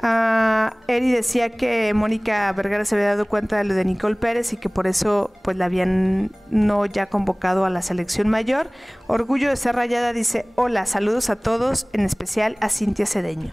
Ah, Eri decía que Mónica Vergara se había dado cuenta de lo de Nicole Pérez y que por eso pues la habían no ya convocado a la selección mayor. Orgullo de ser rayada dice, hola, saludos a todos, en especial a Cintia Cedeño.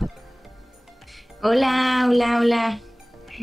Hola, hola, hola.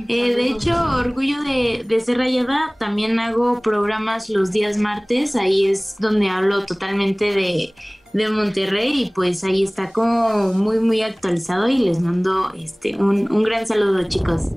Eh, de hecho, orgullo de, de ser rayada, también hago programas los días martes, ahí es donde hablo totalmente de, de Monterrey y pues ahí está como muy muy actualizado y les mando este un, un gran saludo chicos.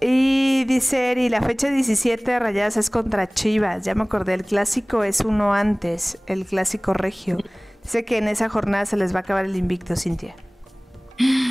Y dice Eri, la fecha 17 de Rayadas es contra Chivas. Ya me acordé, el clásico es uno antes, el clásico regio. Dice que en esa jornada se les va a acabar el invicto, Cintia.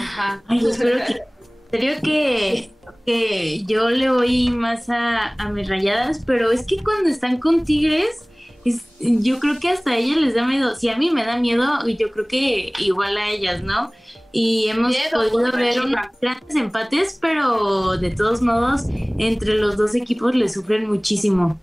Ajá. Ay, espero que, en serio que, que yo le voy más a, a mis rayadas, pero es que cuando están con Tigres, es- yo creo que hasta a ellas les da miedo. Si a mí me da miedo, yo creo que igual a ellas, ¿no? Y hemos Miedo, podido ver grandes empates, pero de todos modos, entre los dos equipos le sufren muchísimo.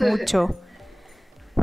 Mucho.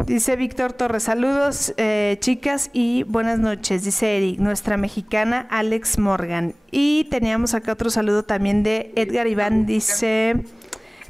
Dice Víctor Torres, saludos eh, chicas y buenas noches, dice Eric, nuestra mexicana Alex Morgan. Y teníamos acá otro saludo también de Edgar Iván, dice,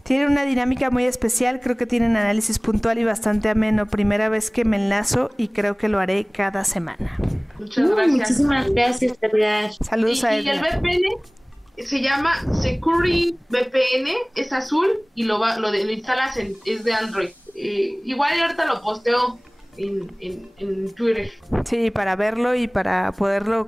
tiene una dinámica muy especial, creo que tienen análisis puntual y bastante ameno, primera vez que me enlazo y creo que lo haré cada semana. Muchas Uh, gracias. muchísimas gracias, Edgar. Saludos Y, a y el Edgar. VPN se llama Security VPN, es azul y lo, va, lo, de- lo instalas en, es de Android. Eh, igual ahorita lo posteo en, en, en Twitter. Sí, para verlo y para poderlo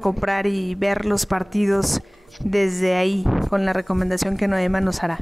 comprar y ver los partidos desde ahí, con la recomendación que Noema nos hará.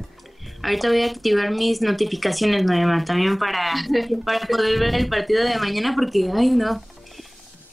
Ahorita voy a activar mis notificaciones, Noema, también para, para poder ver el partido de mañana, porque, ay, no.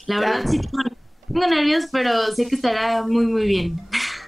La verdad sí tengo, nervios, pero sé que estará muy, muy bien.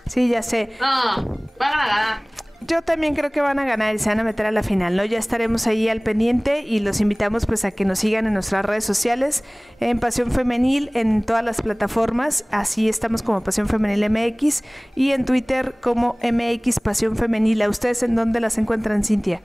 Sí, ya sé. No, a ganar yo también creo que van a ganar y se van a meter a la final, ¿no? Ya estaremos ahí al pendiente y los invitamos pues a que nos sigan en nuestras redes sociales, en Pasión Femenil, en todas las plataformas, así estamos como Pasión Femenil MX y en Twitter como MX Pasión Femenil. ¿A ustedes en dónde las encuentran, Cintia?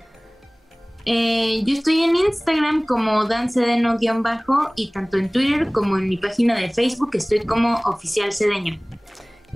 Eh, yo estoy en Instagram como dancedeno-bajo y tanto en Twitter como en mi página de Facebook estoy como oficial cedeño.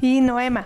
Y Noema.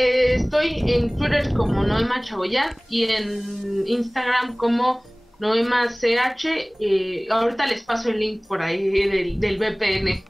Eh, estoy en Twitter como Noema Chaboyán y en Instagram como Noema CH. Eh, ahorita les paso el link por ahí del, del VPN.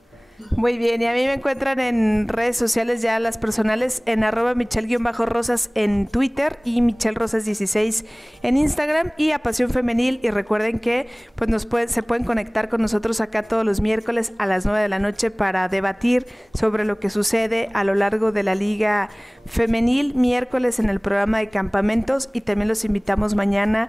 Muy bien, y a mí me encuentran en redes sociales ya las personales en arroba michelle-rosas en Twitter y michelrosas16 en Instagram y a Pasión Femenil. Y recuerden que pues nos pueden, se pueden conectar con nosotros acá todos los miércoles a las 9 de la noche para debatir sobre lo que sucede a lo largo de la liga femenil, miércoles en el programa de campamentos. Y también los invitamos mañana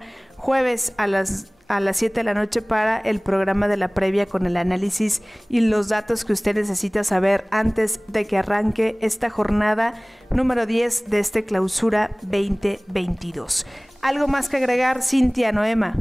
jueves a las a las 7 de la noche para el programa de la previa con el análisis y los datos que usted necesita saber antes de que arranque esta jornada número 10 de este clausura 2022. ¿Algo más que agregar, Cintia Noema?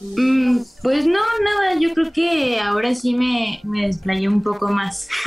Mm, pues no, nada, yo creo que ahora sí me, me desplayé un poco más.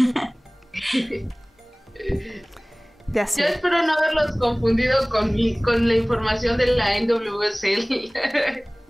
Ya Yo espero no haberlos confundido con, con la información de la NWSL.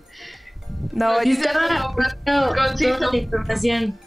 No, yo la información.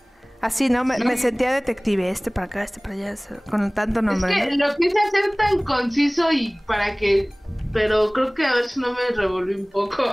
Así, ¿no? Me, sentía detective, este para acá, este para allá, con tanto nombre. Es que lo quise hacer tan conciso y para que... Pero creo que a ver si no me revolví un poco.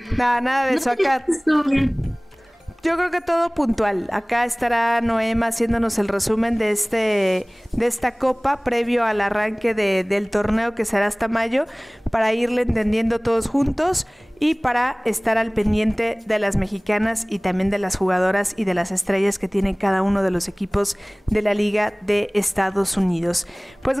Nada, nada de eso. Acá... Yo creo que todo puntual. Acá estará Noema haciéndonos el resumen de este de esta copa previo al arranque de, del torneo que será hasta mayo para irle entendiendo todos juntos y para estar al pendiente de las mexicanas y también de las jugadoras y de las estrellas que tienen cada uno de los equipos de la Liga de Estados Unidos. Pues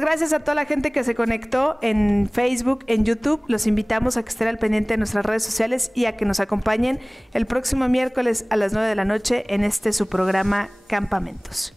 gracias a toda la gente que se conectó en Facebook, en YouTube. Los invitamos a que estén al pendiente de nuestras redes sociales y a que nos acompañen el próximo miércoles a las 9 de la noche en este su programa Campamentos.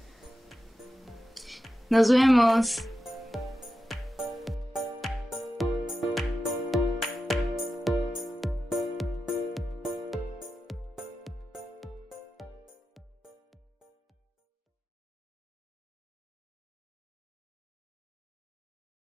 Nos vemos.